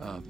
um,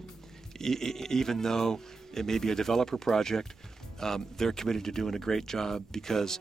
e- even though it may be a developer project, um, they're committed to doing a great job because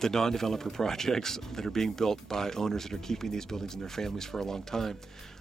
the non-developer projects that are being built by owners that are keeping these buildings in their families for a long time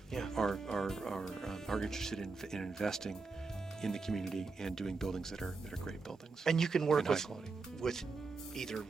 Yeah. are are are, um, are interested in, in investing in the community and doing buildings that are that are great buildings. And you can work with with either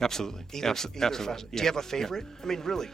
Absolutely. either, Abso- either absolutely. Yeah, Do you have a yeah. favorite? I mean, really?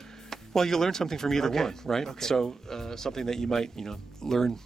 Well, you learn something from either Okay, one, right? okay. So uh, something that you might, you know, learn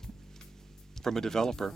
from a developer,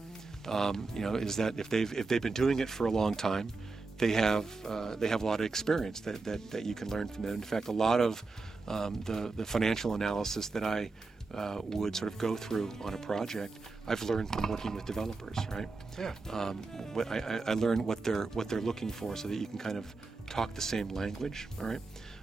um, you know, is that if they've if they've been doing it for a long time, they have uh, they have a lot of experience that, that, that you can learn from them. In fact, a lot of um, the the financial analysis that I uh, would sort of go through on a project, I've learned from working with developers, right? Yeah. um, what I, I- learn what they're what they're looking for, so that you can kind of talk the same language. All right.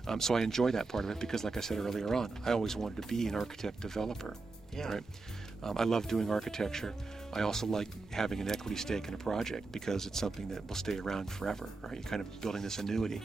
Um, so I enjoy that part of it because, like I said earlier on, I always wanted to be an architect developer. Yeah. Right. Um, I love doing architecture. I also like having an equity stake in a project because it's something that will stay around forever. Right. You're kind of building this annuity.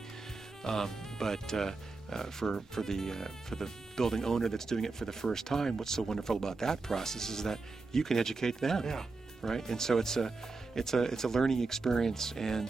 Um, but uh, uh, for for the uh, for the building owner that's doing it for the first time, what's so wonderful about that process is that you can educate them Yeah. right? And so it's a it's a it's a learning experience, and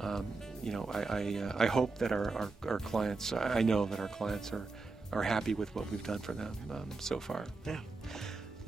um, you know I I, uh, I hope that our, our, our clients I know that our clients are are happy with what we've done for them um, so far. Yeah.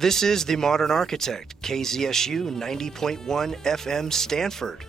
This is The Modern Architect, KZSU 90.1 FM Stanford.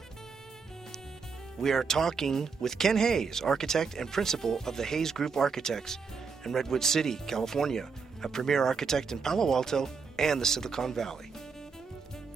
We are talking with Ken Hayes, architect and principal of the Hayes Group Architects in Redwood City, California, a premier architect in Palo Alto and the Silicon Valley.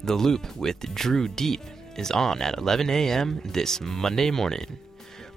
The Loop with Drew Deep is on at 11 a.m. this Monday morning.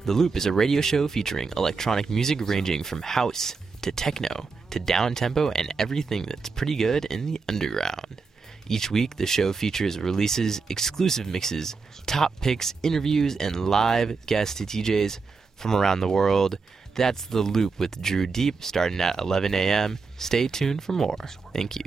The Loop is a radio show featuring electronic music ranging from house to techno to down tempo and everything that's pretty good in the underground. Each week, the show features releases, exclusive mixes, top picks, interviews, and live guest DJs from around the world. That's The Loop with Drew Deep starting at 11 a.m. Stay tuned for more. Thank you.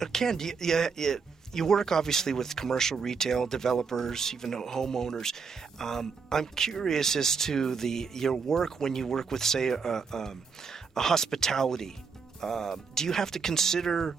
Uh, Ken, you, you, you, work obviously with commercial retail developers, even homeowners. Um, I'm curious as to the your work when you work with, say, a, um, a hospitality. Um, do you have to consider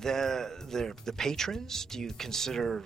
the, the the patrons? Do you consider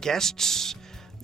guests?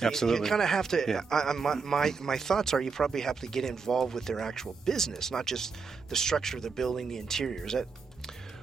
You- Absolutely. You, kind of have to. Yeah. I, I, my, my my thoughts are you probably have to get involved with their actual business, not just the structure of the building, the interior. Is that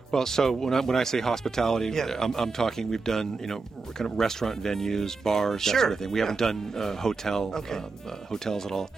Well, so when I when I say hospitality, Yeah. I'm, I'm talking we've done you know kind of restaurant venues, bars, that Sure, sort of thing. We haven't done uh, hotel Okay. um, uh, hotels at all,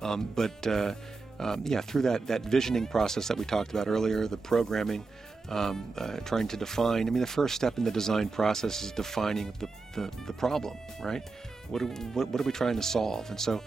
um, but uh, um, yeah, through that that visioning process that we talked about earlier, the programming, um, uh, trying to define. I mean, the first step in the design process is defining the the, the problem, right? What, are, what what are we trying to solve? And so.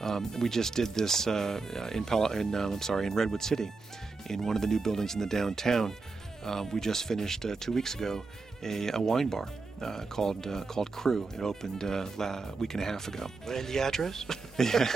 Um, we just did this uh, in, Palo, in uh, I'm sorry, in Redwood City, in one of the new buildings in the downtown. Uh, we just finished uh, two weeks ago a, a wine bar uh, called uh, called Crew. It opened uh, a week and a half ago, and the address? yeah.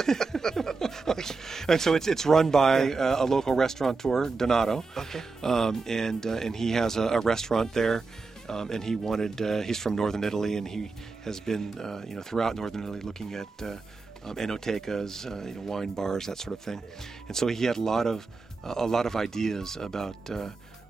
and so it's it's run by uh, a local restaurateur, Donato. Okay. Um, and uh, and he has a, a restaurant there, um, and he wanted. Uh, he's from northern Italy, and he has been uh, you know throughout northern Italy looking at uh, um, enotecas, uh, you know, wine bars, that sort of thing. And so he had a lot of uh, a lot of ideas about.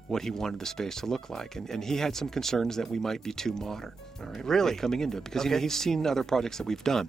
What he wanted the space to look like, and, and he had some concerns that we might be too modern. All right, Really? coming into it. Because you know, he's seen other projects that we've done,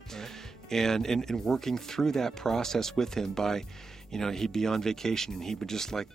and in, in working through that process with him by, you know, he'd be on vacation and he would just like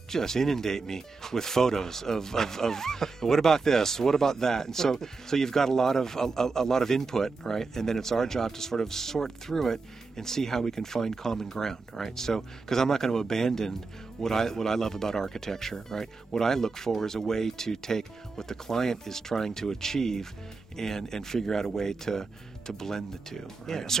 just inundate me with photos of, of, of what about this? What about that? And so so you've got a lot of a, a lot of input right? And then it's our job to sort of sort through it and see how we can find common ground right so because i'm not going to abandon what i what i love about architecture right what i look for is a way to take what the client is trying to achieve and and figure out a way to to blend the two right? Yeah, so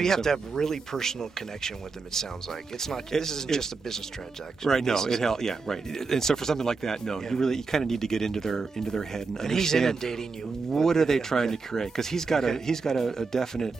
you have to have really personal connection with them. It sounds like it's not. this isn't it- just a business transaction. Right. No. Is- It helps. Yeah. Right. And so for something like that, no, Yeah. you really you kind of need to get into their into their head and, And he's understand inundating you. What are they Yeah, trying yeah. to create? Because he's got a he's got a, a definite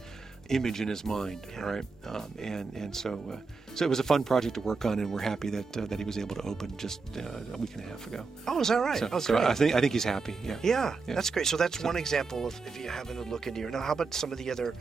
image in his mind. All right. Um, and and so uh, so it was a fun project to work on, and we're happy that uh, that he was able to open just uh, a week and a half ago. Oh, is that right? So, oh, so. I think I think he's happy. Yeah. yeah, Yeah. that's great. So that's one example of if you happen to look into your. Now, how about some of the other?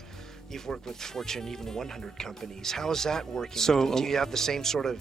You've worked with Fortune, even 100 companies. How is that working? So, do you have the same sort of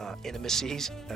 uh, intimacies, uh,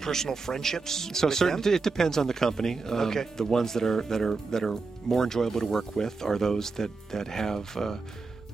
personal friendships? So certain, them? it depends on the company. Um, Okay. The ones that are that are that are more enjoyable to work with are those that that have uh,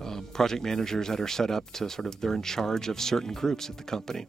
um, project managers that are set up to sort of they're in charge of certain groups at the company,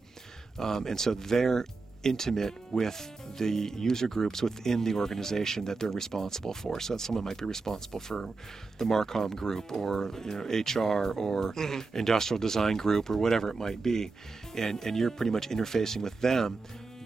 um, and so they're intimate with the user groups within the organization that they're responsible for. So someone might be responsible for the Marcom group or you know, HR or Mm-hmm. industrial design group or whatever it might be, and and you're pretty much interfacing with them,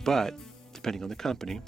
but depending on the company,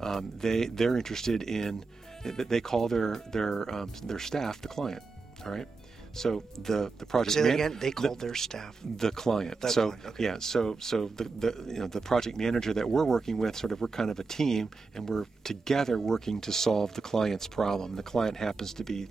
um, they they're interested in they call their their um, their staff the client. All right. So the the project man- again. They the- call their staff. the client. The so client, okay. yeah, so so the, the you know the project manager that we're working with, sort of, we're kind of a team, and we're together working to solve the client's problem. The client happens to be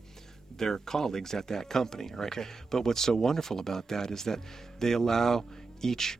their colleagues at that company, right? Okay. But what's so wonderful about that is that they allow each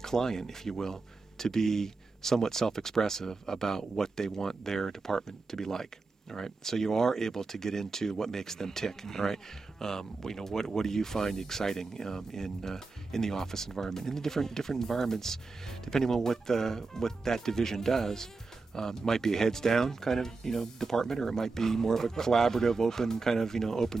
client, if you will, to be somewhat self-expressive about what they want their department to be like. All right, so you are able to get into what makes them tick. All right, um, you know what what do you find exciting um, in uh, in the office environment? In the different different environments, depending on what the what that division does, um, might be a heads down kind of you know department, or it might be more of a collaborative, open kind of you know open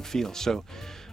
feel. So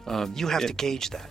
um, You have it- to gauge that,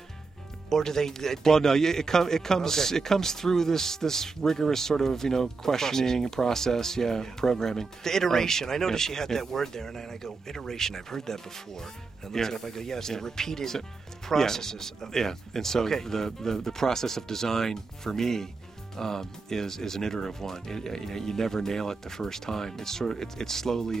or do they? they well, no, it, it, com- it comes Okay. it comes through this this rigorous sort of you know questioning process, yeah, programming. the iteration. Um, I noticed yeah, you had yeah. that word there, and I I go iteration. I've heard that before. And I looked Yeah. it up. I go, yes, Yeah. the repeated So- processes. Of, Yeah, and so Okay. the, the the process of design for me um, is is an iterative one. It, you know, you never nail it the first time. It's sort of it, it slowly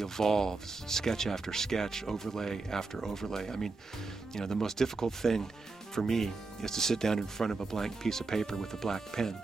evolves, sketch after sketch, overlay after overlay. I mean, you know, the most difficult thing for me is to sit down in front of a blank piece of paper with a black pen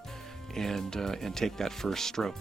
and uh, and take that first stroke.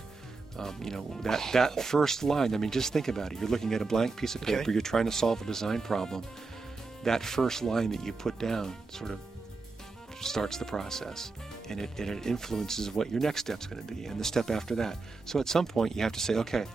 Um, you know that that first line. I mean, just think about it. You're looking at a blank piece of paper. Okay. You're trying to solve a design problem. That first line that you put down sort of starts the process and it, and it influences what your next step's going to be and the step after that. So at some point you have to say, okay,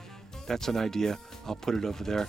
that's an idea. I'll put it over there.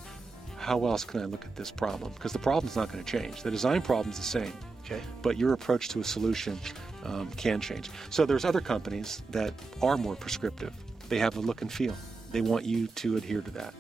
How else can I look at this problem? Because the problem's not going to change. The design problem's the same, Okay. but your approach to a solution um, can change. So there's other companies that are more prescriptive. They have a look and feel. They want you to adhere to that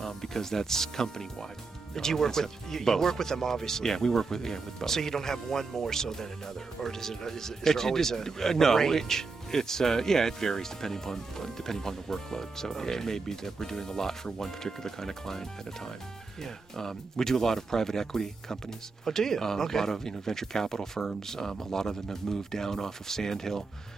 um, because that's company wide. Did you work with you, you work with them obviously? Yeah, we work with yeah with both. So you don't have one more so than another, or does it? Is, it, is there it- always it- a, uh, a no, it- range? It's uh, yeah, it varies depending upon depending upon the workload. So Okay. it may be that we're doing a lot for one particular kind of client at a time. yeah. Um, we do a lot of private equity companies. Oh, do you? Um, okay. A lot of you know venture capital firms. Um, a lot of them have moved down off of Sand Hill.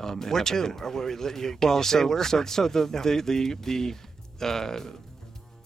Um, and where to? been- Or where you, well, so, where? so so the Yeah. the the the, uh,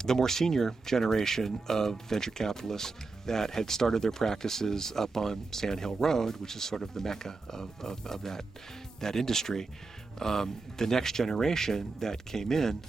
the more senior generation of venture capitalists that had started their practices up on Sand Hill Road, which is sort of the mecca of, of, of that that industry. Um, the next generation that came in,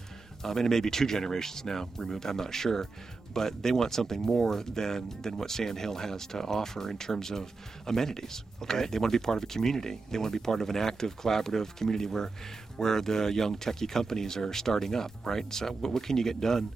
um, and it may be two generations now removed, I'm not sure, but they want something more than than what Sand Hill has to offer in terms of amenities. Okay. right? They want to be part of a community. They want to be part of an active, collaborative community where where the young techie companies are starting up. Right. So what, what can you get done?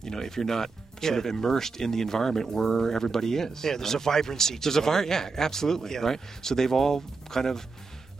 You know, if you're not sort Yeah. of immersed in the environment where everybody is. yeah, there's right? a vibrancy. To There's a it. vi- yeah, absolutely, Yeah. right. So they've all kind of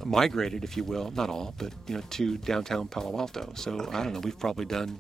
migrated, if you will, not all, but you know, to downtown Palo Alto. So I don't know, we've probably done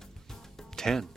ten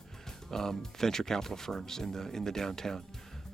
um, venture capital firms in the in the downtown.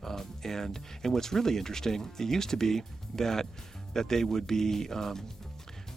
Um, and and what's really interesting, it used to be that that they would be um,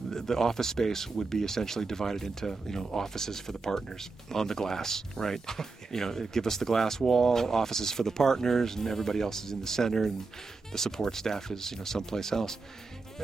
the, the office space would be essentially divided into you know offices for the partners on the glass, right? You know, give us the glass wall, offices for the partners, and everybody else is in the center, and the support staff is you know someplace else.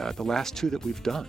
Uh, the last two that we've done,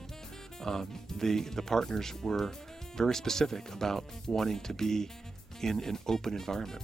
um, the the partners were very specific about wanting to be in an open environment.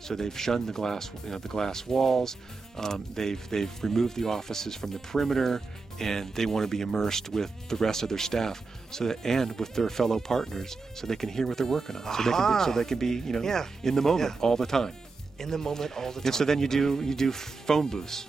So they've shunned the glass, you know, the glass walls. Um, they've they've removed the offices from the perimeter, and they want to be immersed with the rest of their staff, so that and with their fellow partners, so they can hear what they're working on. So they can be, so they can be you know Yeah. in the moment Yeah. all the time. in the moment all the time. And so then you do you do phone booths.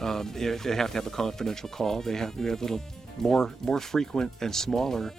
Um, if they have to have a confidential call. They have you have little more more frequent and smaller,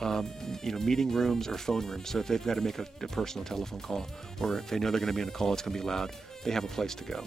um, you know, meeting rooms or phone rooms. So if they've got to make a, a personal telephone call, or if they know they're going to be in a call, it's going to be loud. They have a place to go.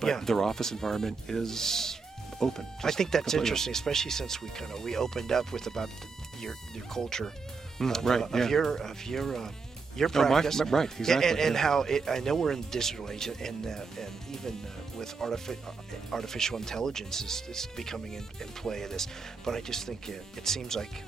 But Yeah. their office environment is open. I think that's interesting, especially since we kind of we opened up with about the, your your culture, Mm, of, right, uh, yeah. of your of your uh, your my- practice, right, exactly, and, and yeah. how it, I know we're in the digital age, and uh, and even uh, with artifi- uh, artificial intelligence is, is becoming in, in play of this, but I just think it, it seems like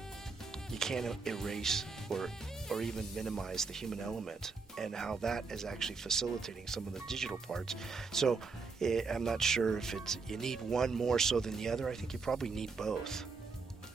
you can't erase or or even minimize the human element and how that is actually facilitating some of the digital parts. So eh, I'm not sure if it's you need one more so than the other. I think you probably need both.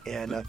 And uh,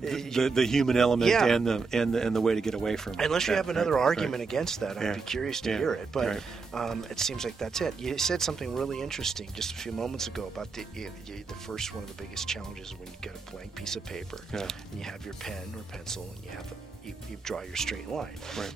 the, the, human element Yeah. and the and the and the way to get away from it. Unless you Yeah, have another right, argument right. against that, I'd Yeah. be curious to Yeah. hear it. But Right. um, it seems like that's it. You said something really interesting just a few moments ago about the the first one of the biggest challenges when you get a blank piece of paper Yeah. and you have your pen or pencil and you have a, you, you draw your straight line. Right.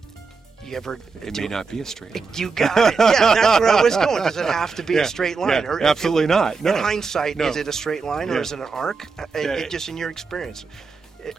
You ever? It do- may not be a straight line. You got it. Yeah, that's where I was going. Does it have to be Yeah, a straight line? yeah, or absolutely it- not. No. In hindsight, No. is it a straight line or is it an arc? It- Yeah, it- just in your experience,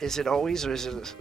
is it always or is it?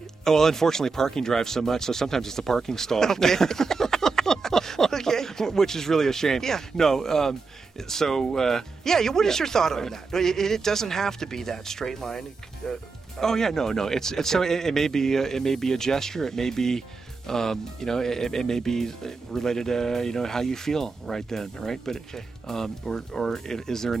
Oh, well, unfortunately, parking drives so much, so sometimes it's the parking stall. okay. okay. Which is really a shame. Yeah. No. Um, so. Uh, Yeah, you- what is Yeah. your thought on that? It, it doesn't have to be that straight line. Uh, Oh yeah, no, no. It's, it's so it, it may be a, it may be a gesture. It may be, um, you know, it, it may be related to you know how you feel right then, right? But Okay. um, or or is there an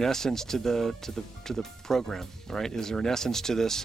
essence to the to the to the program, right? Is there an essence to this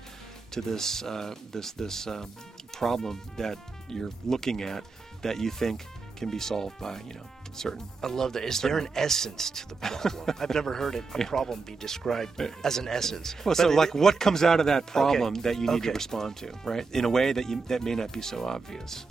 to this uh, this this um, problem that you're looking at that you think can be solved by you know certain I love that. Is there an essence to the problem? I've never heard it, a problem be described as an essence. Well, But so it- like, what comes out of that problem that you need Okay. to respond to, right? In a way that you that may not be so obvious,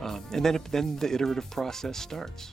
um, and then it, then the iterative process starts,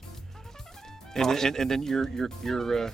and Awesome. then, and, and then you're you're you're. Uh,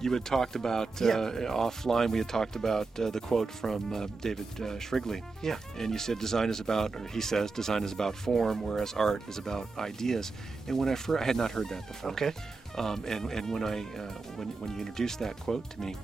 you had talked about uh, offline. We had talked about uh, the quote from uh, David uh, Shrigley, Yeah. and you said design is about, or he says design is about form, whereas art is about ideas. And when I first, I had not heard that before. Okay. Um, and and when I uh, when when you introduced that quote to me,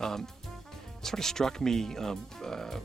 um, it sort of struck me um, uh,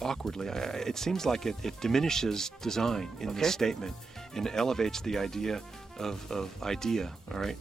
awkwardly. I, I- it seems like it, it diminishes design in Okay. this statement and elevates the idea of, of idea. All right,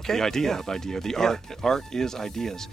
Okay, the idea yeah. of idea. The Yeah. art art is ideas,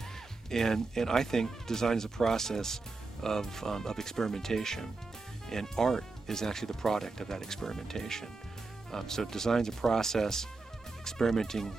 and and I think design is a process of um, of experimentation, and art is actually the product of that experimentation. Um, so design is a process experimenting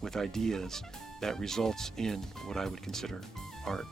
with ideas that results in what I would consider art.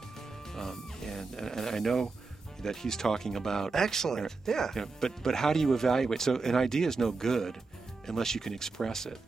Um, and, and I know that he's talking about Excellent. uh, Yeah. you know, but but how do you evaluate? So an idea is no good unless you can express it,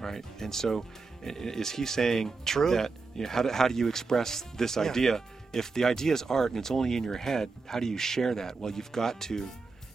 right? And so is he saying True. that you know how do, how do you express this Yeah. idea? If the idea is art and it's only in your head, how do you share that? Well, you've got to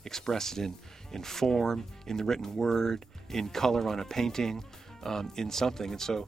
express it in in form, in the written word, in color on a painting, um, in something. And so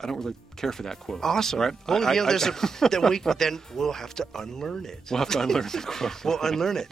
I don't really care for that quote. Awesome. Right? Well, I- you know, I- there's a, then we then we'll have to unlearn it. we'll have to unlearn the quote. We'll unlearn it.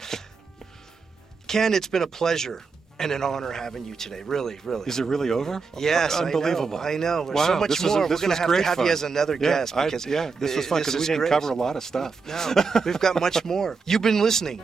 Ken, it's been a pleasure and an honor having you today. Really, really. Is it really over? Yes, I know, unbelievable. I know. There's wow, so much was- more. this We're gonna was have to have you fun. as another Yeah, guest I- because yeah, this was fun because we didn't great. cover a lot of stuff. No, we've got much more. You've been listening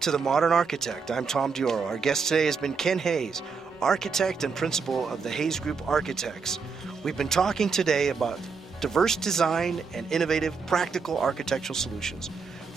to The Modern Architect. I'm Tom Dioro. Our guest today has been Ken Hayes, architect and principal of the Hayes Group Architects. We've been talking today about diverse design and innovative practical architectural solutions.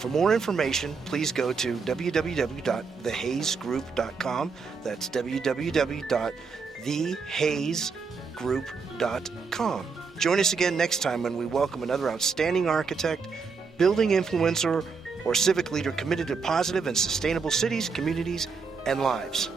For more information, please go to www.thehayesgroup.com. That's www.thehayesgroup.com. Join us again next time when we welcome another outstanding architect, building influencer, or civic leader committed to positive and sustainable cities, communities, and lives.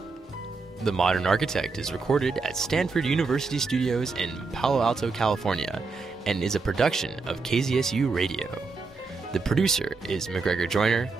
The Modern Architect is recorded at Stanford University Studios in Palo Alto, California, and is a production of KZSU Radio. The producer is McGregor Joyner,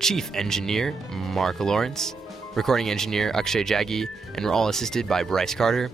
Chief Engineer Mark Lawrence, Recording Engineer Akshay Jaggi, and we're all assisted by Bryce Carter.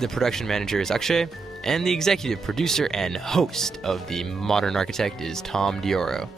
The production manager is Akshay, and the executive producer and host of The Modern Architect is Tom Dioro.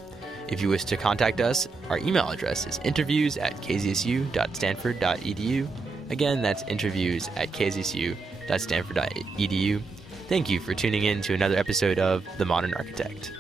If you wish to contact us, our email address is interviews at kzsu.stanford.edu. Again, that's interviews at kzsu.stanford.edu. Thank you for tuning in to another episode of The Modern Architect.